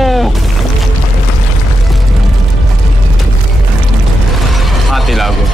Mati lah aku.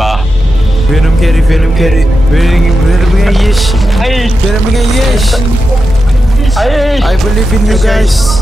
Bah. Venom carry, Venom carry. Venom, Venom dengan yes. Venom dengan yes. I believe in you guys.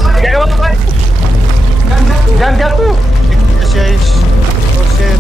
Jangan jatuh. Yes, yes. Oh, shit.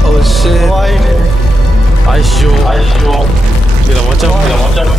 Oh shit. Why? I show. Gila macam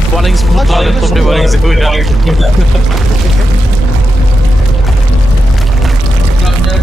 paling smooth lah laptop dia paling sebenarnya.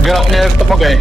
Geraknya laptop pakai.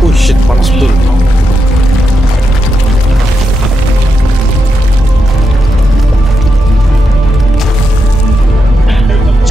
Oh shit panas betul.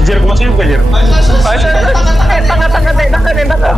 Jer, gua masih buka Jer. Tangan, tangan, naik tangan, naik tangan.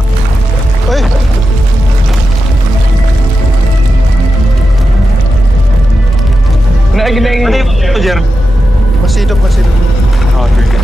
Eh, Nanti lagi. itu Jer. masih hidup, masih hidup. Oh, oke.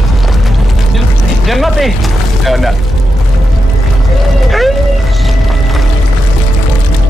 Jangan mati. Ya udah.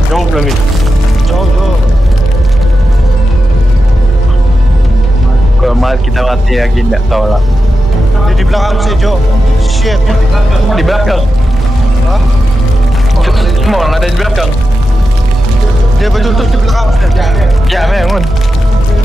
Jauh belum nih? Jauh, jauh. Kalau mal kita mati lagi nggak tahu lah. Dia di belakang sih, Jo. Shit. Di belakang. Hah? Semua orang ada di belakang. Dia betul-betul di belakang. Ya memang.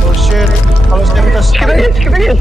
Oh shit. Kalau saya Sikit lagi, sikit lagi. ini.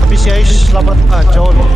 Tapi si Ais selamat ah, jauh. Oh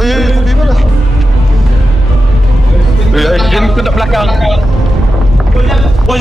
iya, iya, kopi mana? Jangan tutup belakang. Oh. Oh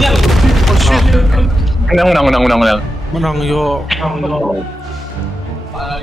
shit. Menang, menang, menang, menang, menang. Menang yo.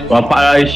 Bapak guys.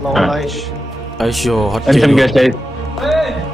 Lawan Ais. Aisyah hot Handsome guys, guys.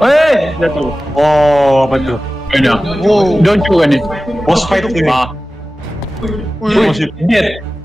Hei, jatuh. Oh, apa tuh? Enak. Wow. Don't you kan ni? Boss fight ini. Ah.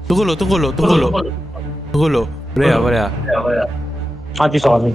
Tunggu lo, tunggu lo, tunggu lo. Tunggu lo. Berea, berea. Mati soalnya.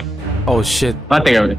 Oh shit. Mati kau ni.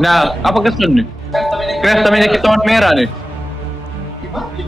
Nah, apa kesan ni? Kena stamina kita warna merah ni.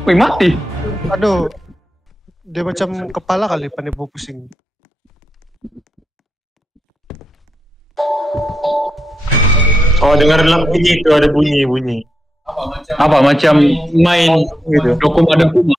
Wih, mati. aduh. Dia macam kepala kali panipu pusing. Oh, dengar dalam bunyi itu ada bunyi-bunyi. Apa macam main Gitu. dokuma dokuma.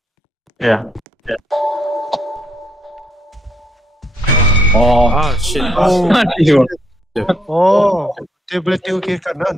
Ya. Oh, Ah shit. Oh, mati oh. Dia boleh tengok kiri kanan.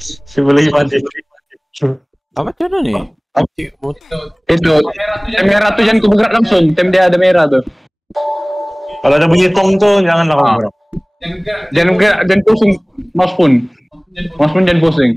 Si boleh mati. Apa macam mana ni? Itu tem merah tu jangan kau bergerak langsung. Tem dia ada merah tu. Kalau ada bunyi tong tuh jangan lakukan Ah. Jangan bergerak, jangan pusing mouse pun. Mouse pun jangan pusing.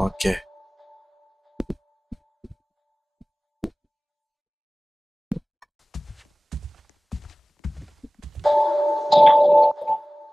Oke.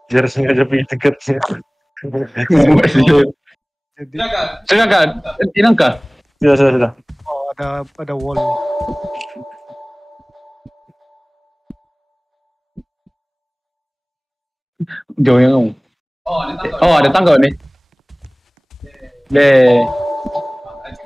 Biar sengaja pergi dekat sih. Jadi, Silakan, hilangkah? Sudah, sudah, sudah. oh, ada ada wall. Jauh yang kamu. Oh, ada tangga ni. Deh.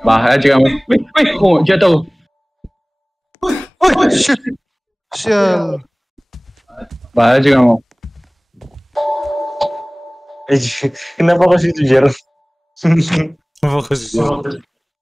Bah, aja kamu. Wih, wih, oh, jatuh. Oh shit. Sial. Bah, aja kamu. Kenapa kau situ Jer? Apa kau sih?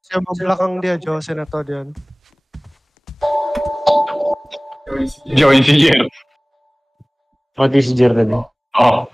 Saya mau belakang dia, Jo. Saya nak tahu dia. Jauh yang sihir. Mati si Jer tadi. Oh.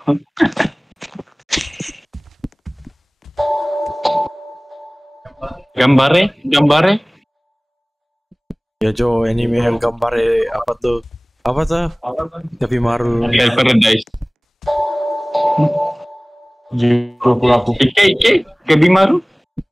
Gambare, gambare. Ya Jo, anime yang gambar eh, apa tuh? Apa tuh? Tapi maru. Real Paradise. Jiwa pulaku. Ike, Ike, Kebimaru.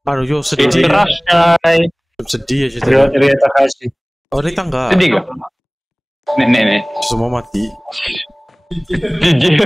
Aduh Jo sedih. Terasai. Sedih ya cerita. Takashi. Oh ini tangga. Sedih gak? Nek, nek, nek. Semua mati. Jijir.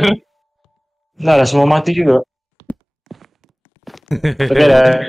Nah, lah, semua mati juga. Tapi ada,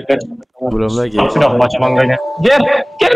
Belum lagi. sudah baca mangganya. Jer, Jer.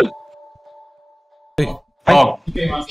Eh, Oh,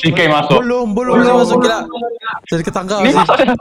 si Kay masuk. Belum, belum saya masuk gila. Jadi ke tangga Ini masuk dah.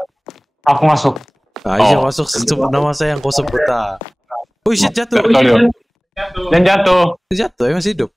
Aku masuk. Nah, iya Oh. masuk sebut nama saya yang kau sebut ah. Oh shit jatuh. Jatuh. Dan jatuh. Jatuh, ya masih hidup.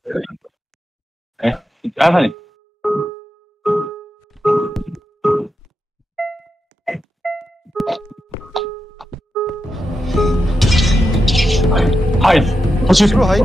Eh, apa nih? Hai. Hai.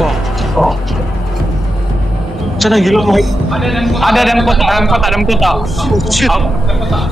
Wah, Sana gila mau. Ada dalam kotak, dalam kotak, dalam kotak. Oh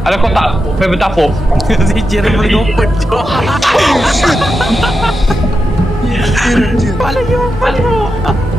Ada kotak, betapa. si Jerry paling open Jo.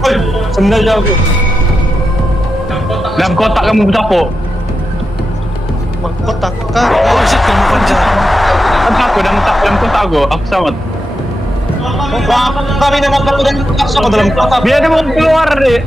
Paling sendal jago. Dalam kotak kamu bertapuk. Kotak kak. Oh shit, kamu panjang. Apa aku dalam kotak dalam kotak aku? Aku selamat. Wah, kami nama kamu dan sama dalam kotak. Biar dia mau keluar deh.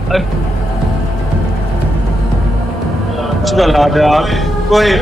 Sudahlah ada. Woi,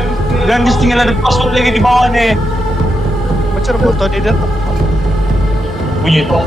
dan tinggal ada password lagi di bawah nih. Macam foto dia datang. Bunyi itu.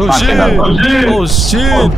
Siapa? Shit. Oh Mati shit. dah. Oh shit.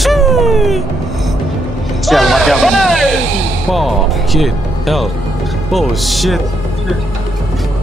Shit. Sial, mati aku. Fuck. Shit. Hell. Oh shit.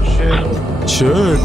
Shit. Shit.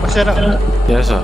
Masih ada. Biasa.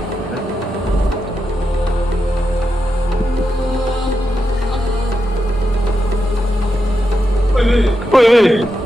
Woi, woi.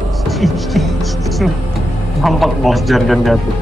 Nampak bos jargon jatuh.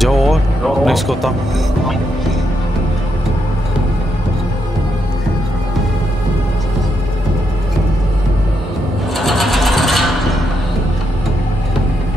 Jauh. Next kotak.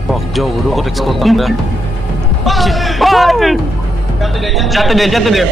Fuck, jauh. Dulu ke next kotak dah. Jatuh dia, jatuh dia.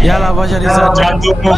Yalah, baca di sana. Jatuhmu.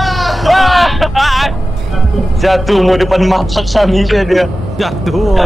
Jatuhmu depan mata kami dia. Jatuh.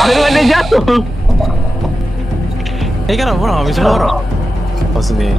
Akhirnya dia jatuh. Eh, kenapa nak habis orang? Oh, sini.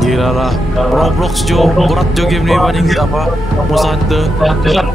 Gila lah Roblox Jo Berat Jo game ni banding apa Monster Hunter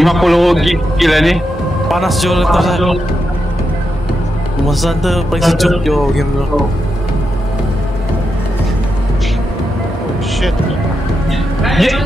50 gig gila ni. Panas Jo laptop saya Monster Hunter paling sejuk Jo game tu Shit.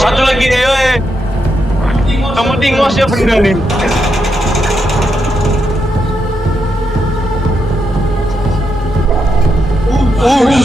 Satu lagi ayo eh. Kamu tengok siapa benda ni?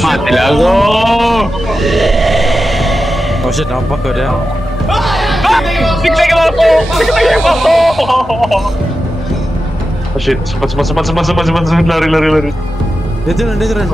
Mati lah. Oh shit nampak ke dia Siksa ke aku. Siksa ke aku. Oh shit, cepat cepat cepat cepat cepat cepat lari lari lari. Dia turun dia turun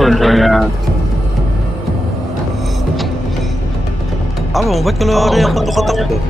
Apa mau buat kalau ada yang kotak-kotak tu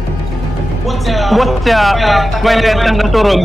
Bocah, kau yang datang dah turun.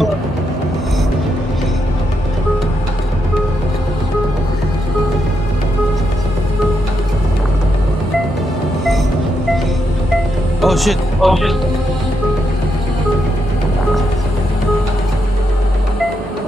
Oh shit.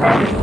Ah shit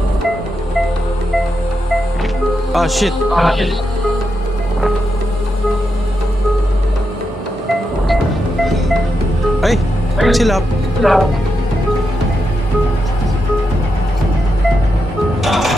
Eh silap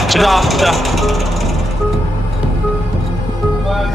Sudah, sudah.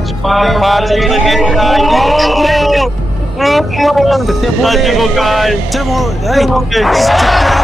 Cepat, cepat kita. Setiap Maju boleh kau kai. Macam mau Eh Oke. Sedapat gila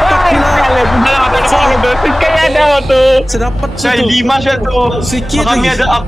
Kayak ada tu. Sedapat situ lima satu. Sikit Kami lagi. ada up.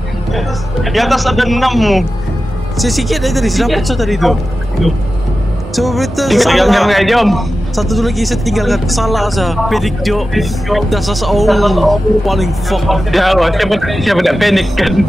Di atas ada enam. Sikit dari tadi Sedapat so tadi tu Coba berita salah jom, jom. Satu tu lagi saya tinggalkan Salah saya Pedik jo Dah sasa Oh Paling fuck Ya, siapa siapa tak panik kan?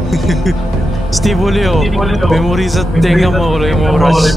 Steve Oleo Memori saya tengah mau yang mau rush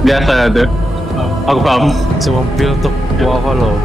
Biasa lah tu. Aku faham. Saya mampir untuk Buat follow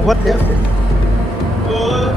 buat ya?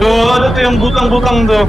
Tuh, ada tuh yang butang-butang tuh.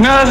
Nah,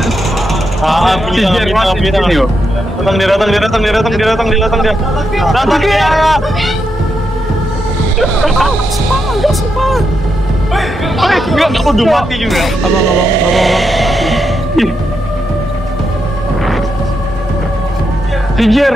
Ah, pindah, masih di sini. oh. Datang dia, datang dia, datang dia, datang dia, datang dia, datang dia. Datang dia. Aku udah mati juga. Abang abang abang abang Jer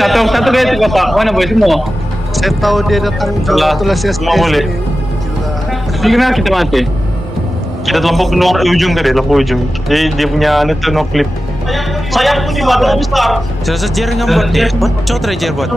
satu satu guys kotak mana boleh semua. Saya tahu dia datang jual tulis semua boleh. Gila. Kenapa kita mati? Kita terlampau ke luar ujung tadi, terlampau ujung. Jadi dia punya anu tuh no clip. Saya punya badan besar. Jelas sejir nggak buat dia. Bocot rejer buat.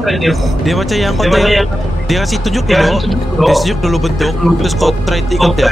Dia baca yang kota yang dia kasih tunjuk dulu. Dia tunjuk dulu bentuk. Terus kau try ikut ya.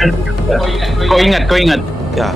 Kau ingat, kau ingat. Ya.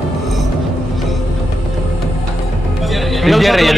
Rejer ya,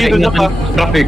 traffic.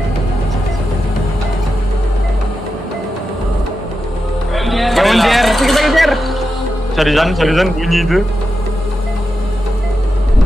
Jangan Jer, kita kejar. Cari jalan, bunyi itu.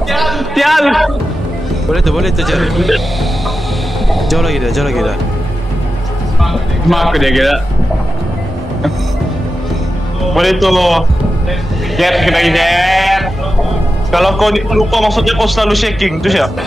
Tial, tial. Boleh tuh, boleh tuh jar. Jauh lagi dah, jauh lagi dah. Maaf dia kira. Boleh tuh. Jet, kita jet. Kalau kau ni- lupa maksudnya kau selalu shaking, itu siapa?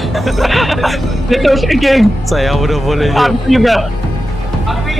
Dia terus shaking. Saya udah boleh. Aku juga.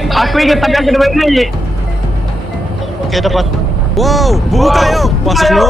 Aku ingat tapi aku dapat lagi. Oke dapat. Wow, buka wow. yo. Masuk lo.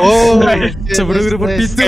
Oh, sebelum dapat pintu.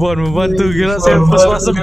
Bon, membantu gila saya pas masuk.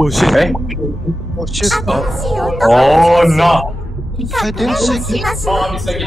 Oh shit. Oh shit. Oh. oh no.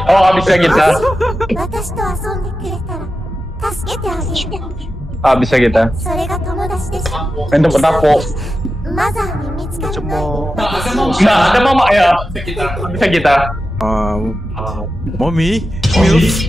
Oh, habisnya kita. Habisnya kita. Entah kenapa? Nggak ada mama. Ada mama ya. Bisa kita. Um, mommy, milf,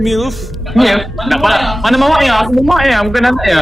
milf, milf. Nggak mana? Mana mama ya? Aku mama ya, mungkin anak ya.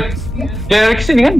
Dari ke sini kan?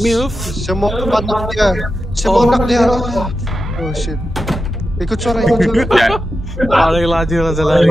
Milf. Semua anaknya, semua dia. Oh shit. Ikut suara, ikut suara. Lari laju, laju lari.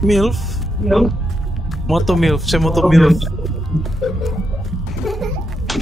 Milf. Milf. Moto milf, saya moto milf.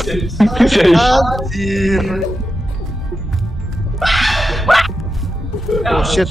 Anjir. Oh shit.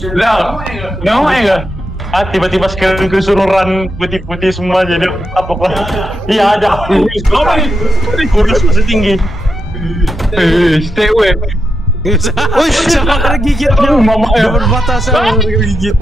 Mama ya? Ah, tiba-tiba sekarang kesururan putih-putih semua jadi apa kok? Iya ada. Apa nih? Kurus masih tinggi. Eh, stay away. Oh shit, sama kena gigit. Mama ya. Dapat batas sama kena gigit.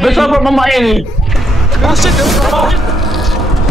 Besar mama ini. Oh shit.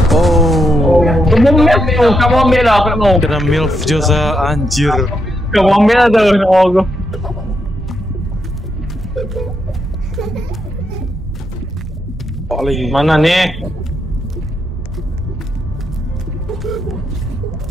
Oh, Kamu tu, kamu ambil lah, aku nak mau. kena milf Josa anjir. Kamu ambil lah tu, nak mau aku. Paling Mana nih?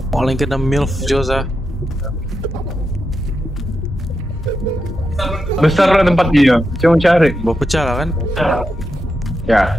paling kena milf Josa. Besar lah tempat dia. Cuma cari. Bawa pecah lah kan? Ya.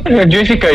kenapa? Eh, Jessica.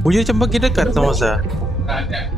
Bunyi macam makin dekat sama saya.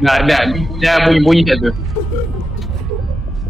Nggak ada. Dia bunyi-bunyi tak tu.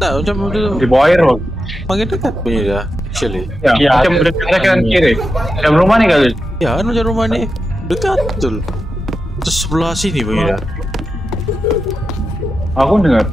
Tak, macam tu Di bawah air loh. makin dekat bunyi dia. Actually. Ya, Ya, macam dekat kanan kiri. Dalam rumah ni kali. Ya, kan macam rumah ni dekat betul. Terus sebelah sini bunyi dia. Aku dengar.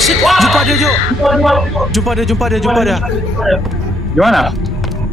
Shit, jumpa dia. Jumpa dia, jumpa dia, jumpa dia. Gimana?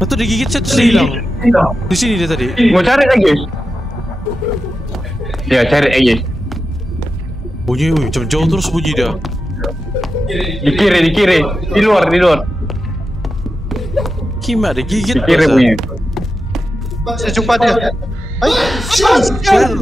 Lepas tu dia gigit saya terus hilang. Di sini dia tadi. Mau cari lagi? Ya, cari lagi. Bunyi, ui, macam jauh terus bunyi dia. Di kiri, di kiri. Di luar, di luar. Kima dia gigit. Di kiri bunyi. Saya jumpa dia. Ay,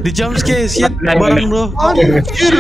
di jump scare, shit, barang tu. Anjir.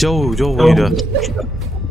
Jauh, jauh bunyi dia.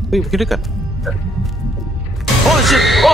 Wih, makin dekat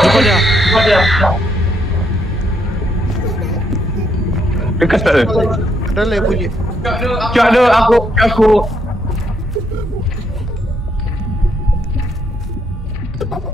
dekat dia. Dekat dia. Dekat tak tu? Ada lagi bunyi. Cak ada aku aku. Apa?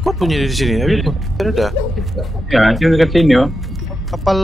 kuat punya di sini. Tapi ada dah. Ya, dia dekat sini oh. Kapal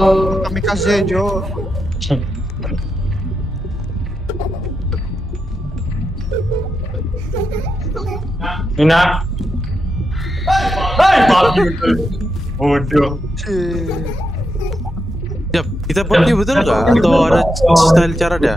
kami kasih Jo. Nina. Hai, babi. Bodoh. Jap, kita buat dia betul nggak? Atau ada style cara dia?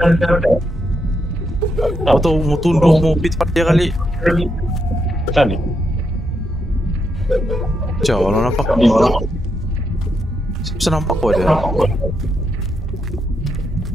Atau mau tunduk, mau pit part dia kali? Tadi. Jauh, lo nampak. Bisa nampak kok dia.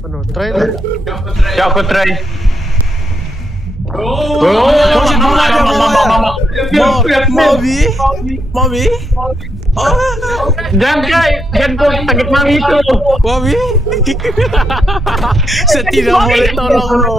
Ano, try. Ya aku try. Oh, shit, bunga ada, bunga ada. Mo- Mobi? Mobi? Oh, Jangan kai, jangan kau sakit mami itu. Mobi? Saya tidak boleh tolong bro.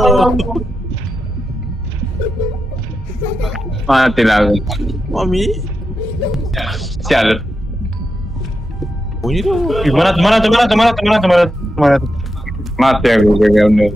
Mati aku. Mami? Sial. Bunyi dong. Gimana, gimana, gimana, gimana, gimana, gimana. Mati aku bener.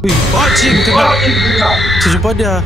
Ui, pakcik kena Cucu pada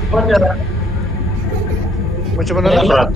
Macam mana? Lah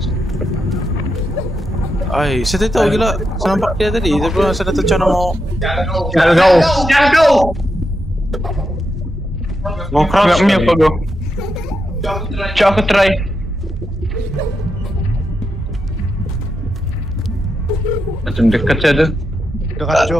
Ai, saya tak tahu gila. Saya nampak dia tadi. Saya pun rasa dah tercana mau Jangan go. Jangan go. Mau crush ni? Cuk aku try Cuk aku try. Macam dekat saja. Dekat Jo.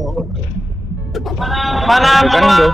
Mana Bukan tu.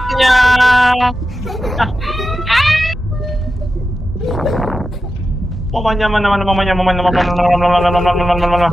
mamanya? Mana mana mamanya mamanya mamanya mamanya mamanya mamanya mamanya mamanya mamanya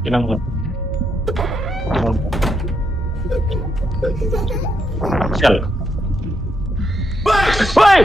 Hilang tuh. Sial. Woi,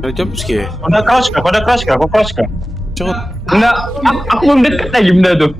Ada jump scare. pada crouch kah? Pada crouch kah? Kau crouch kah? Чего? На, aku mendekat lagi benda tu.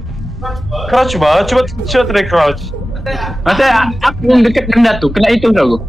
Crouch ba, cuba cuba try crouch. Nanti aku mendekat benda tu, kena hitung aku.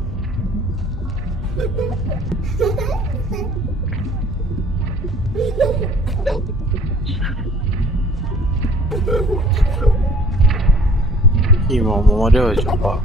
İmam Ömer'e acaba?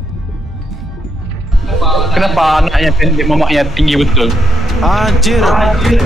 Kenapa anaknya pendek, mamaknya tinggi betul? Anjir. Anjir.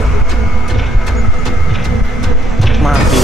Mati.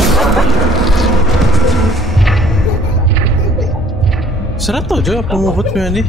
Serat tau juga buat ini.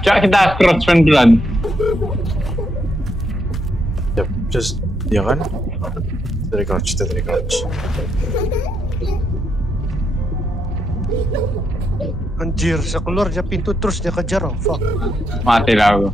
Coba kita cross duluan. Yep, just ya kan? Dari coach, dari coach. Anjir, saya keluar dia pintu terus dia kejar. Oh, fuck. Mati lah aku.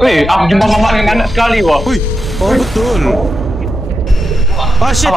Wih, aku jumpa mamak dengan anak sekali wah. Wih, oh betul. Ah shit.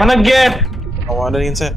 Mana gate? Oh, ada saya.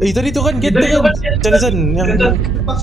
Eh tadi tu kan, kan get dia kan Jonathan yang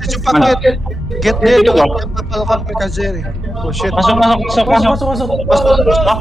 Cepat get Get dia tu Papalkan mereka Zeri Oh shit. Masuk masuk masuk masuk Masuk. masuk Masuk.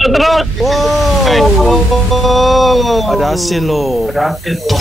Terus. Masuk Ada hasil lo. Ada hasil lo.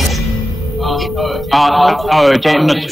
Ah, oh, James Nuts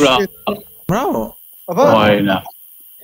Bro Apa? Oh, enak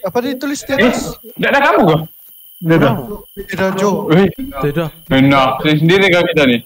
Apa dia? Tulis di atas? tidak dah kamu ke? tidak tidak Jo. Tidak tidak sendiri kan kita nih.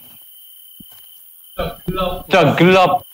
Dah gelap Dah gelap.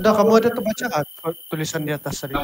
Udah kamu ada kebacaan tulisan di atas tadi.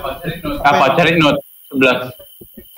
Apa cari note 11.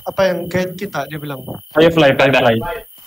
Apa yang guide kita dia bilang? Saya fly, fly, fly.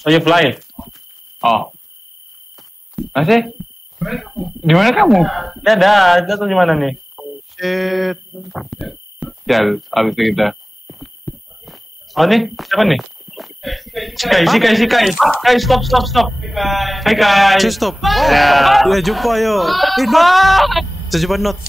Saya fly. Oh. Masih? Di mana kamu? Dadah, jatuh di gimana nih? Shit. Jal, habis itu kita. Oh nih, siapa nih? Sikai, sikai, sikai. Sikai, stop, stop, stop. Hai guys. Stop. Ya. Ya. Jumpa yuk. Itu. 70 not,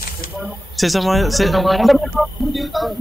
Saya sama saya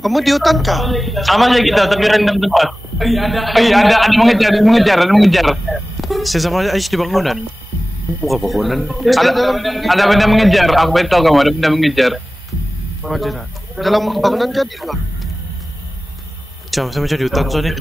Kamu di hutan kah? Sama aja kita tapi random tempat. Oh iya ada ada mengejar, ada mengejar, ada mengejar. Saya sama Aish di bangunan. Bukan bangunan. Ada ada benda mengejar. Aku pengen tahu kamu ada benda mengejar. Dalam bangunan kan di luar. Jam saya mencari hutan soalnya.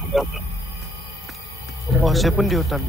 Oh, saya pun di hutan.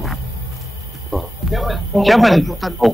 Siapa? Siapa? Di hutan. Oh.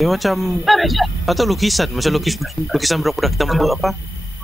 Dia macam atau lukisan, macam lukis lukisan budak-budak kita buat apa?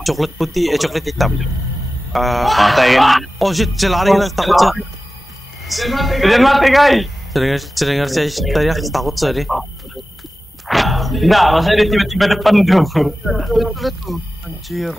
Coklat putih, eh coklat hitam. Ah, Matain. oh shit, saya lari lah, takut saya. Jangan mati guys. Saya dengar, saya dengar saya tadi aku takut saya deh. Enggak, maksudnya dia tiba-tiba depan tuh. Anjir.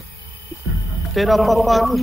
Tidak apa-apa.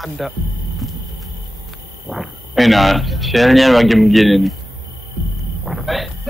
Anda. Eh nah, shellnya bagi begini nih.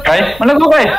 Guys, mana gua guys?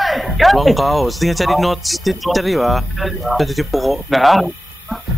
Belum kau, tinggal cari notes, cari lah. Jadi di pokok. Nah,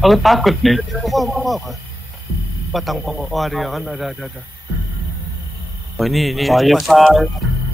aku takut nih. Pokok, pokok apa? Batang pokok. Oh ada ya kan, ada, ada, ada. Oh ini ini. Saya Pak.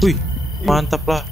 Wih, mantap lah.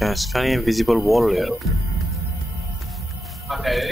Ya, sekarang invisible wall ya.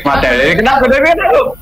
Mati. Kenapa dia kenapa?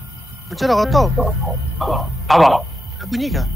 Macam mana kau tahu? Apa? Ada bunyi kah?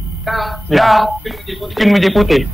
Ya, biji putih.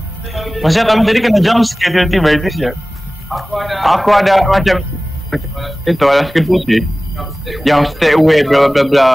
Maksudnya kami tadi kena jump scare tiba-tiba itu sih ya. Aku ada macam itu ada skin putih yang stay away bla bla bla.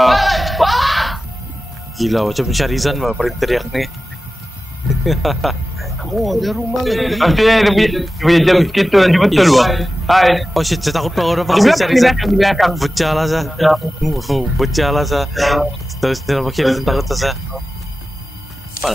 Gila, macam Syarizan mah paling teriak nih. Oh, ada rumah lagi. Pasti dia punya dia punya jam gitu lagi betul bang. Hai. Oh shit, saya takut orang di Syarizan. Pecah lah sa. Uh, Pecah lah sa. Terus dia pakai takut sa. Mana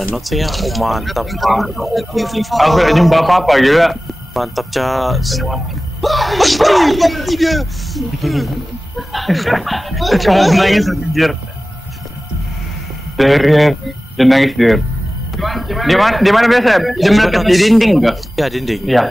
notes ya? Oh mantap. Aku tak jumpa apa-apa gila. Mantap ca. Mati dia. Cuma menangis anjir. Dia dia nangis dia. Di mana di mana biasa? Dia melekat di dinding kah? Ya dinding. Iya.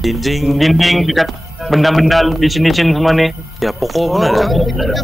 Dinding. Dinding dekat benda-benda di sini-sini semua nih. Ya pokok pun Oh, ada. jangan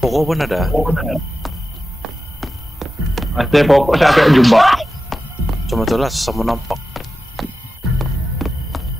Pokok pun ada. Ada pokok saya tak jumpa. Cuma tu lah sama nampak.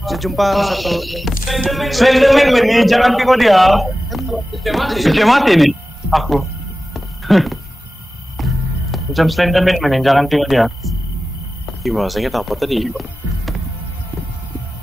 Saya jumpa satu. Slenderman nih, jangan tengok dia. Macam mati nih. Aku. Macam Slenderman men, jangan tengok dia. Gimana? Saya ingat apa tadi?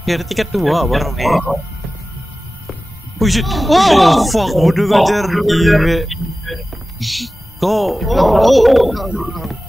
Ya ada tiket dua bareng nih. Oh shit. Oh fuck, bodoh ngajar. Gile. Kau Oh,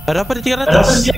ada apa di tingkat atas?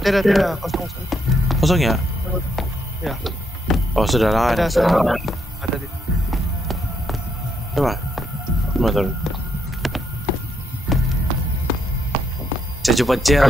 tidak, tidak. Kosong. kosong. Kosong ya? Ya, Oh sudah lah. ada satu. Ada di. Coba. Coba turun. Saya coba benar.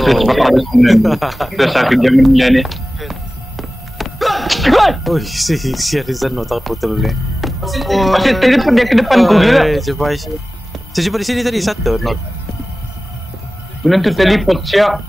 Sudah sakit jamannya nih. Oh si si Arizan no takut betul nih. Oh, Pasti telepon dia ke depan gila. Coba. Saya coba di sini tadi satu. Not. Tu teleport siap.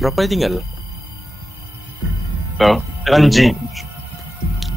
Berapa yang tinggal? Tahu. G.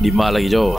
Lima lagi Jo.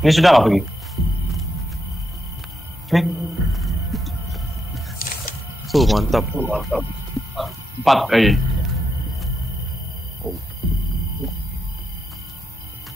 Ini sudah apa pergi? Ini Oh mantap. Empat lagi.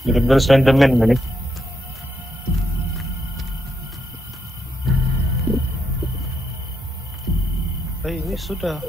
benar-benar Slenderman men. Eh, ini sudah.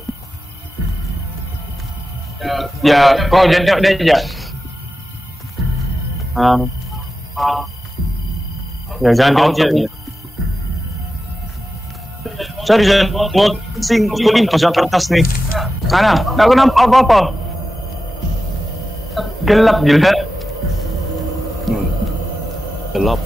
Ya, kau jangan tengok dia aja. Um, ya jangan tengok dia. Sorry, jangan mau sing kuning pas kertas nih. Mana? Tak aku nampak apa-apa. Gelap gila. Gelap.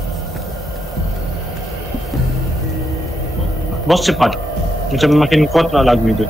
Bos cepat. Macam makin kuat lah lagu itu.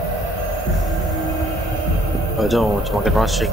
Oh Jo, cuma makin rushing.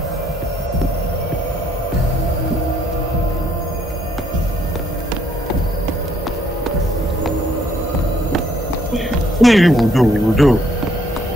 Wih, bodoh, bodoh.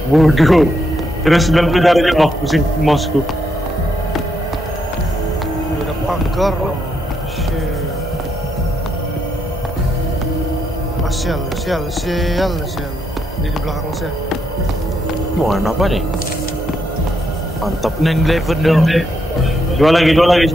Bodoh. Terus 90 darahnya mau pusing. Ini ada pagar. Oh, shit. Ah, sial, sial, sial, sial. Di di belakang saya. Bukan apa nih? Mantap neng eleven dong. Dua lagi, dua lagi.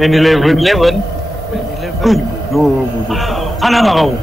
Ini level. Eleven. Ini level. Bodoh. Sana kau?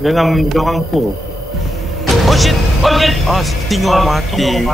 Dia nggak mendorongku. Oh shit. Oh shit. Ah, tengok mati.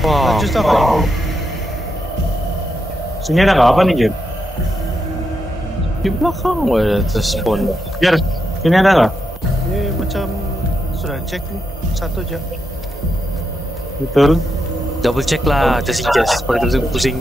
Wah. Apa? Sini ada apa nih, Jim? Di belakang ada terspawn. Jer, ini ada nggak? Ini macam sudah cek nih satu aja. Betul. Double check lah, just in case. Pada pusing pusing.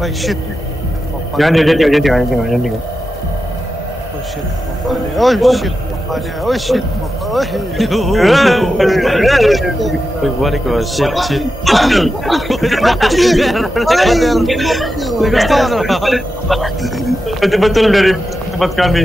Oh shit. Jangan, jangan, jangan, jangan, jangan, jangan, jangan. Oh shit. Oh shit. Oh shit. pompa. Oh, Wih, balik gua, shit, shit. Betul-betul dari tempat kami.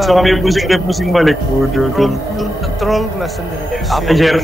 So kami pusing dia pusing balik. Waduh, Troll, tuh. troll lah sendiri. Apa Jer?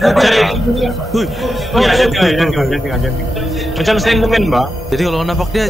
Kok Cari. dia? Wih, Iya. Macam Slenderman, Mbak. jadi kalau nampak dia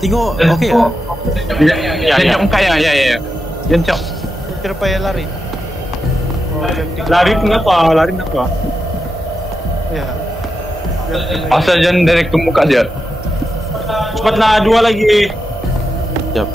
tengok, oke ya? Ya, Jencok muka ya, ya, ya. ya. Jencok. Kira payah lari. Lari kenapa? Lari kenapa? Ya. Asal jangan direct ke muka dia. Cepatlah, dua lagi. Yap.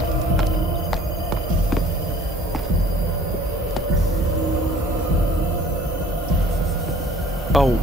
Oh.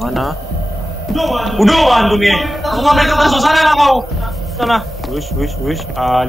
Mana? Udah, bantu nih. Aku ngambil ke sana lah kau. Sana. Wish, wish, wish. Ah,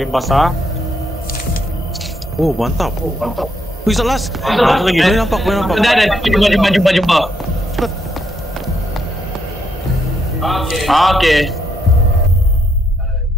Oh mantap. Oh mantap. Wih selas. Nampak lagi. Boleh nampak, boleh nampak. Ada ada. Jumpa jumpa jumpa jumpa. Oke. Oke.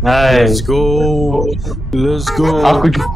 Hai. Let's go. Let's go. Aku juga.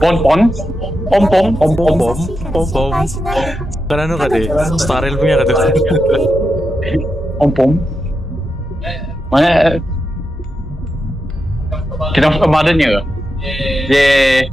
Pon-pon? Om-pom? Om-pom? Om-pom? Karena nu eh. punya. Om-pom? Mana? Kita masuk ke badannya ke? Yeay.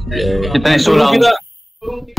Kita naik Suruh sulam. kita.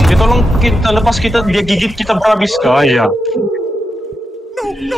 Kita tolong kita lepas kita dia gigit kita berhabis kaya.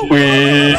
Wih.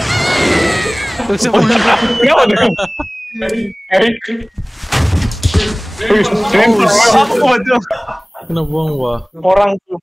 Eric. Aja. Kena buang wah. Orang tuh.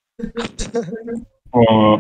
Oh,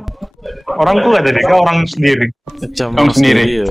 Orang tuh ada deh, orang sendiri. Kamu sendiri.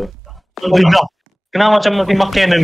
Kenapa macam mati makanan?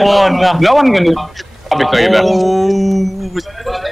Oh, nah. lawan kan tu? Habis kau ya, Oh.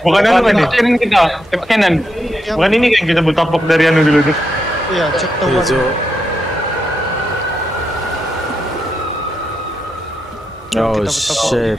Bukan anu kan kanan kita, tembak kanan. Bukan ini kan kita bertapok dari anu dulu tuh. Iya, cek Iya, tahuan. Jo. Oh shit.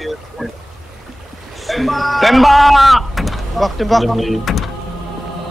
Tembak! Tembak, tembak.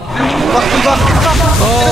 Tembak, tembak. Oh.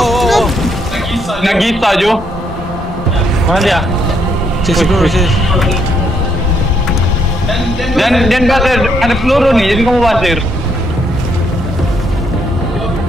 Oh, oh. Nagita Jo. Mana dia? Sis, bro, sis. Dan dan basir ada peluru nih, jadi kamu basir.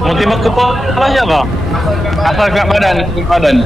Mau tembak kepala aja kah? Asal kena badan, badan.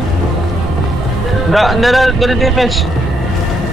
Nggak, nggak ada, nggak ada damage.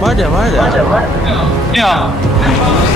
Mana, mana? Ya.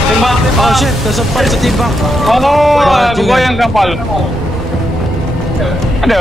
Tembak, tembak. Oh shit, tersempat setimbang. Oh, Wah, goyang kapal. Ada.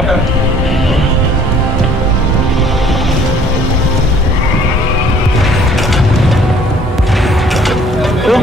Tuh.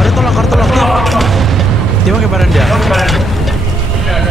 Ada tolak, ada tolak dia. Pakai badan dia.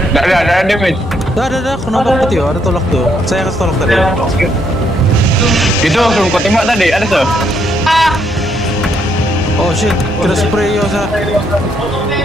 Dah, dah, dah damage. Dah, dah, dah, kenapa putih? Ada tolak tuh. Saya kasih tolak tadi. Itu langsung kau tembak tadi, ada tuh. Oh shit, kena spray yo sa.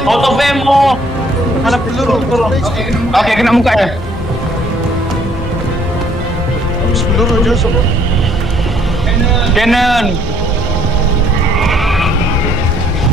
Out of ammo. Ada peluru. Oke, kena muka ya. Habis peluru, Jo. Cannon.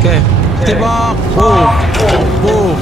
Oke, tembak. Boom. Boom.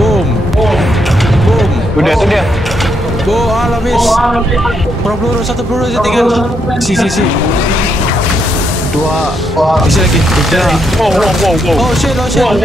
Boom. Boom. Udah tuh dia. Go alamis. Berapa peluru? Satu peluru aja tinggal. Si, si, si. Dua. Isi lagi. Tiga. Wow, wow, wow, wow. Oh shit, oh shit. Oh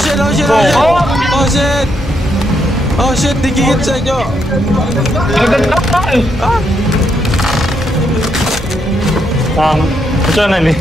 shit, oh shit, oh shit. Oh shit. Oh shit, digigit saya, Jo. Um, macam mana nih?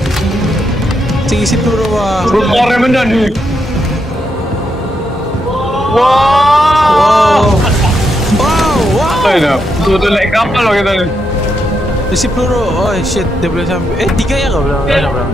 Isi peluru, wah. Rumornya bener nih. Wow. Wow, wow. Ya. Tuh, tuh naik kapal loh kita nih. Isi peluru. Oh shit, dia boleh sampai. Eh, tiga ya kau bilang? Berapa, berapa?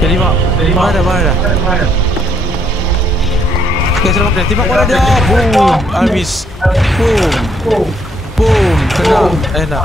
Ya lima. Mana ada, mana ada? Oke, selamat dia. Tembak mana dia? Boom. Habis. Boom. Boom. Kena. Enak.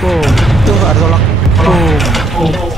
Boom. Tuh, ada tolak. Boom.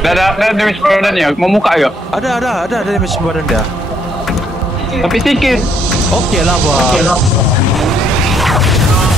Dah ada ada damage badannya. Mau muka ya? Ada ada ada ada damage badan dia. Tapi sedikit. Oke lah bang.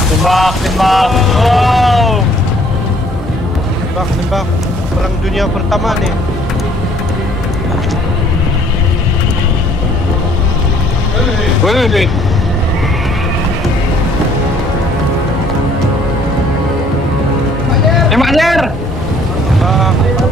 Tembak, tembak. Wow. Tembak, tembak. Perang dunia pertama nih. Woi, woi. Tembak Jer.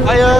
Ah, ayo.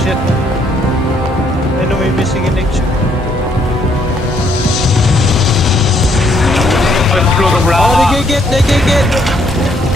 Shit. Enemy missing in action. Explode ke Oh belakang. digigit digigit.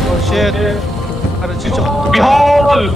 Oh shit. Ada cicak. Behold.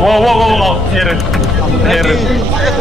Wow, wow, wow, wow. Here. Here.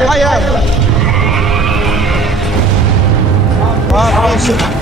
Ayo. Ah, miss.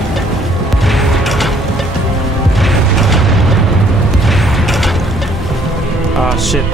Ah shit.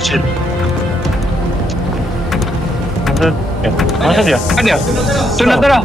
Shit. Maksud, eh, maksud dia? Ada. Sunat dah.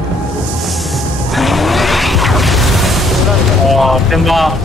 Oh, tembak.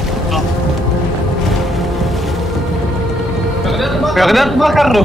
Ya kena bakar tu.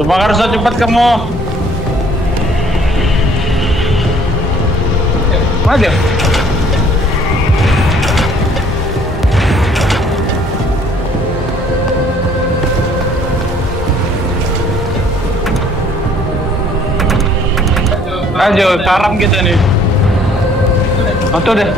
Terbakar cepat kamu. Mana dia? Ayo, karam kita nih. Atau deh.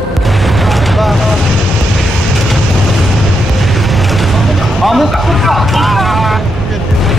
Oh, muka, muka.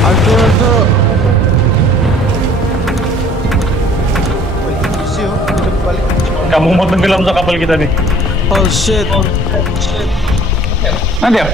Aduh oh. Kamu mau tenggelam sa kapal kita nih. Oh shit. Mana dia?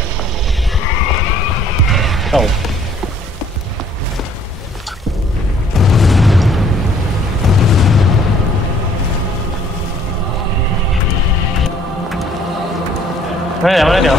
Tahu. Eh, mana dia?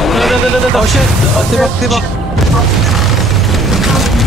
Oh shit. Oh, tembak tembak.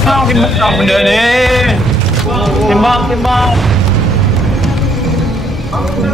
Makin besar benda ni. Tembak, tembak.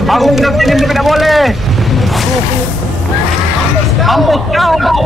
Aku tidak sini tidak boleh. Mampus kau.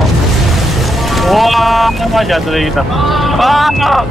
Wah, jatuh lagi kita. Ah,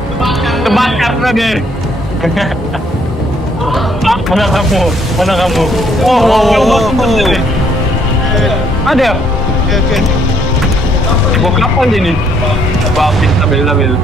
terbakar lagi. Mana kamu? Mana kamu? Oh, oh, oh, oh, oh. Ada. Oke, oke. Bawa kapal je ni. Habis, sambil, sambil.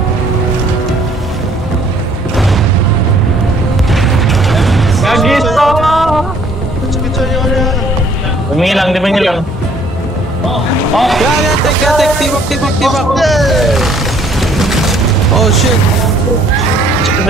Lagi salah. Kecil-kecilnya ada. Menghilang, dia menghilang. Ya ya tek ya tek tembak tembak tembak. Oh shit.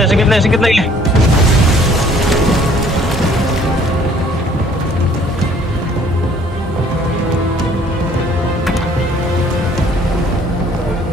Sikit lagi, sikit lagi,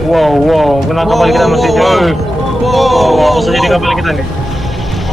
Wow, wow, kenapa kapal kita masih jauh? Wow, wow, apa saja di kapal kita nih?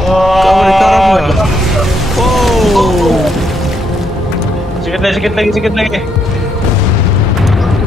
Kamu ditaruh Wow. Sikit lagi, sikit lagi, sikit lagi.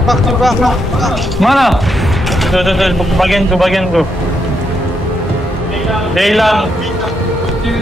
Tembak, tembak. Mana? Tuh, tuh, tuh, bagian tuh, bagian tuh. Dia hilang.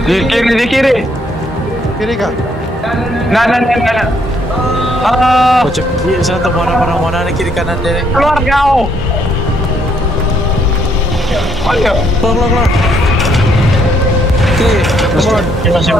Di kiri, di kiri. Kiri kah? Nah, nah, nah, nah. Ah, Oh cek. Iya sana tuh mana mana mana kiri kanan deh. keluar kau. Oke. Masih.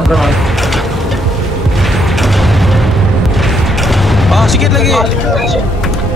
Ah sedikit lagi.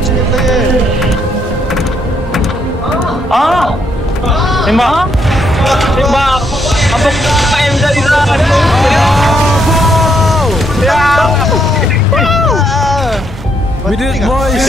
Sikit lagi. Ah! Tembak! Tembak! Apa yang bisa di sana? Ya. Ah. We did it boys.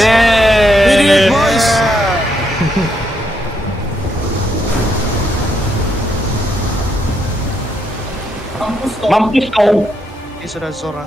We did it Yeay. Mampus kau. Ini sudah Zora.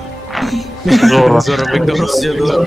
Zoro. Suara McDonald's jatuh.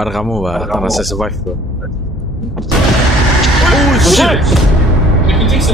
Ada kamu, Pak. Karena saya survive, bro. Oh shit.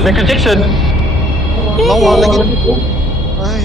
Michael Jackson. Lawan lagi. Ay,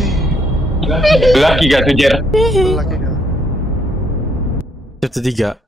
Lelaki gak tu Jer? lagi kah? Chapter 3.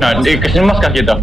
Nah, eh, kasi た。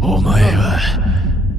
お前は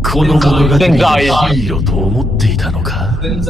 この物語のヒーローと思っていたのか？潜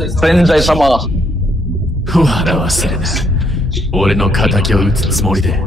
在様。が笑わせるな。俺の仇を討つつもりで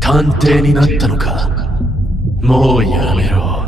探偵になったのか？もうやめろ。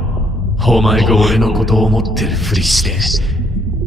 お前が俺のことを思ってるふりして。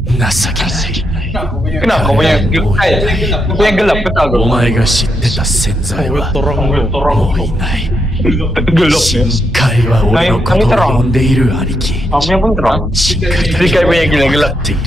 情けない。ない僕はこういう。はい。僕はこういう。はい。お前が知ってた潜在はもういない。深海は俺のことを呼んる兄貴。は俺のこといる。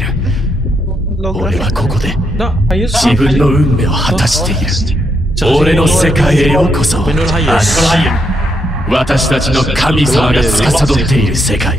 こで自分の運命を果たしている。俺の世界へようこそ。私たちの神様が司っている世界。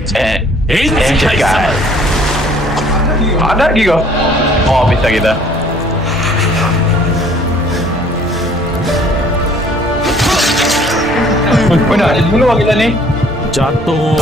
エン ada lagi kau? Oh, bisa kita. Mana? Dulu kita ni. Jatuh.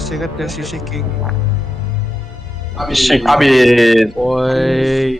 Sikat dia si Shaking. Shit, habis. Oi.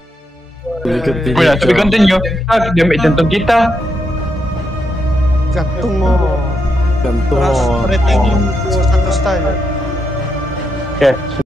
Boleh continue. Boleh, tapi continue. Ah, Dia ambil jantung kita. Gantung mo. Terus Gantung. rating satu star. Okay.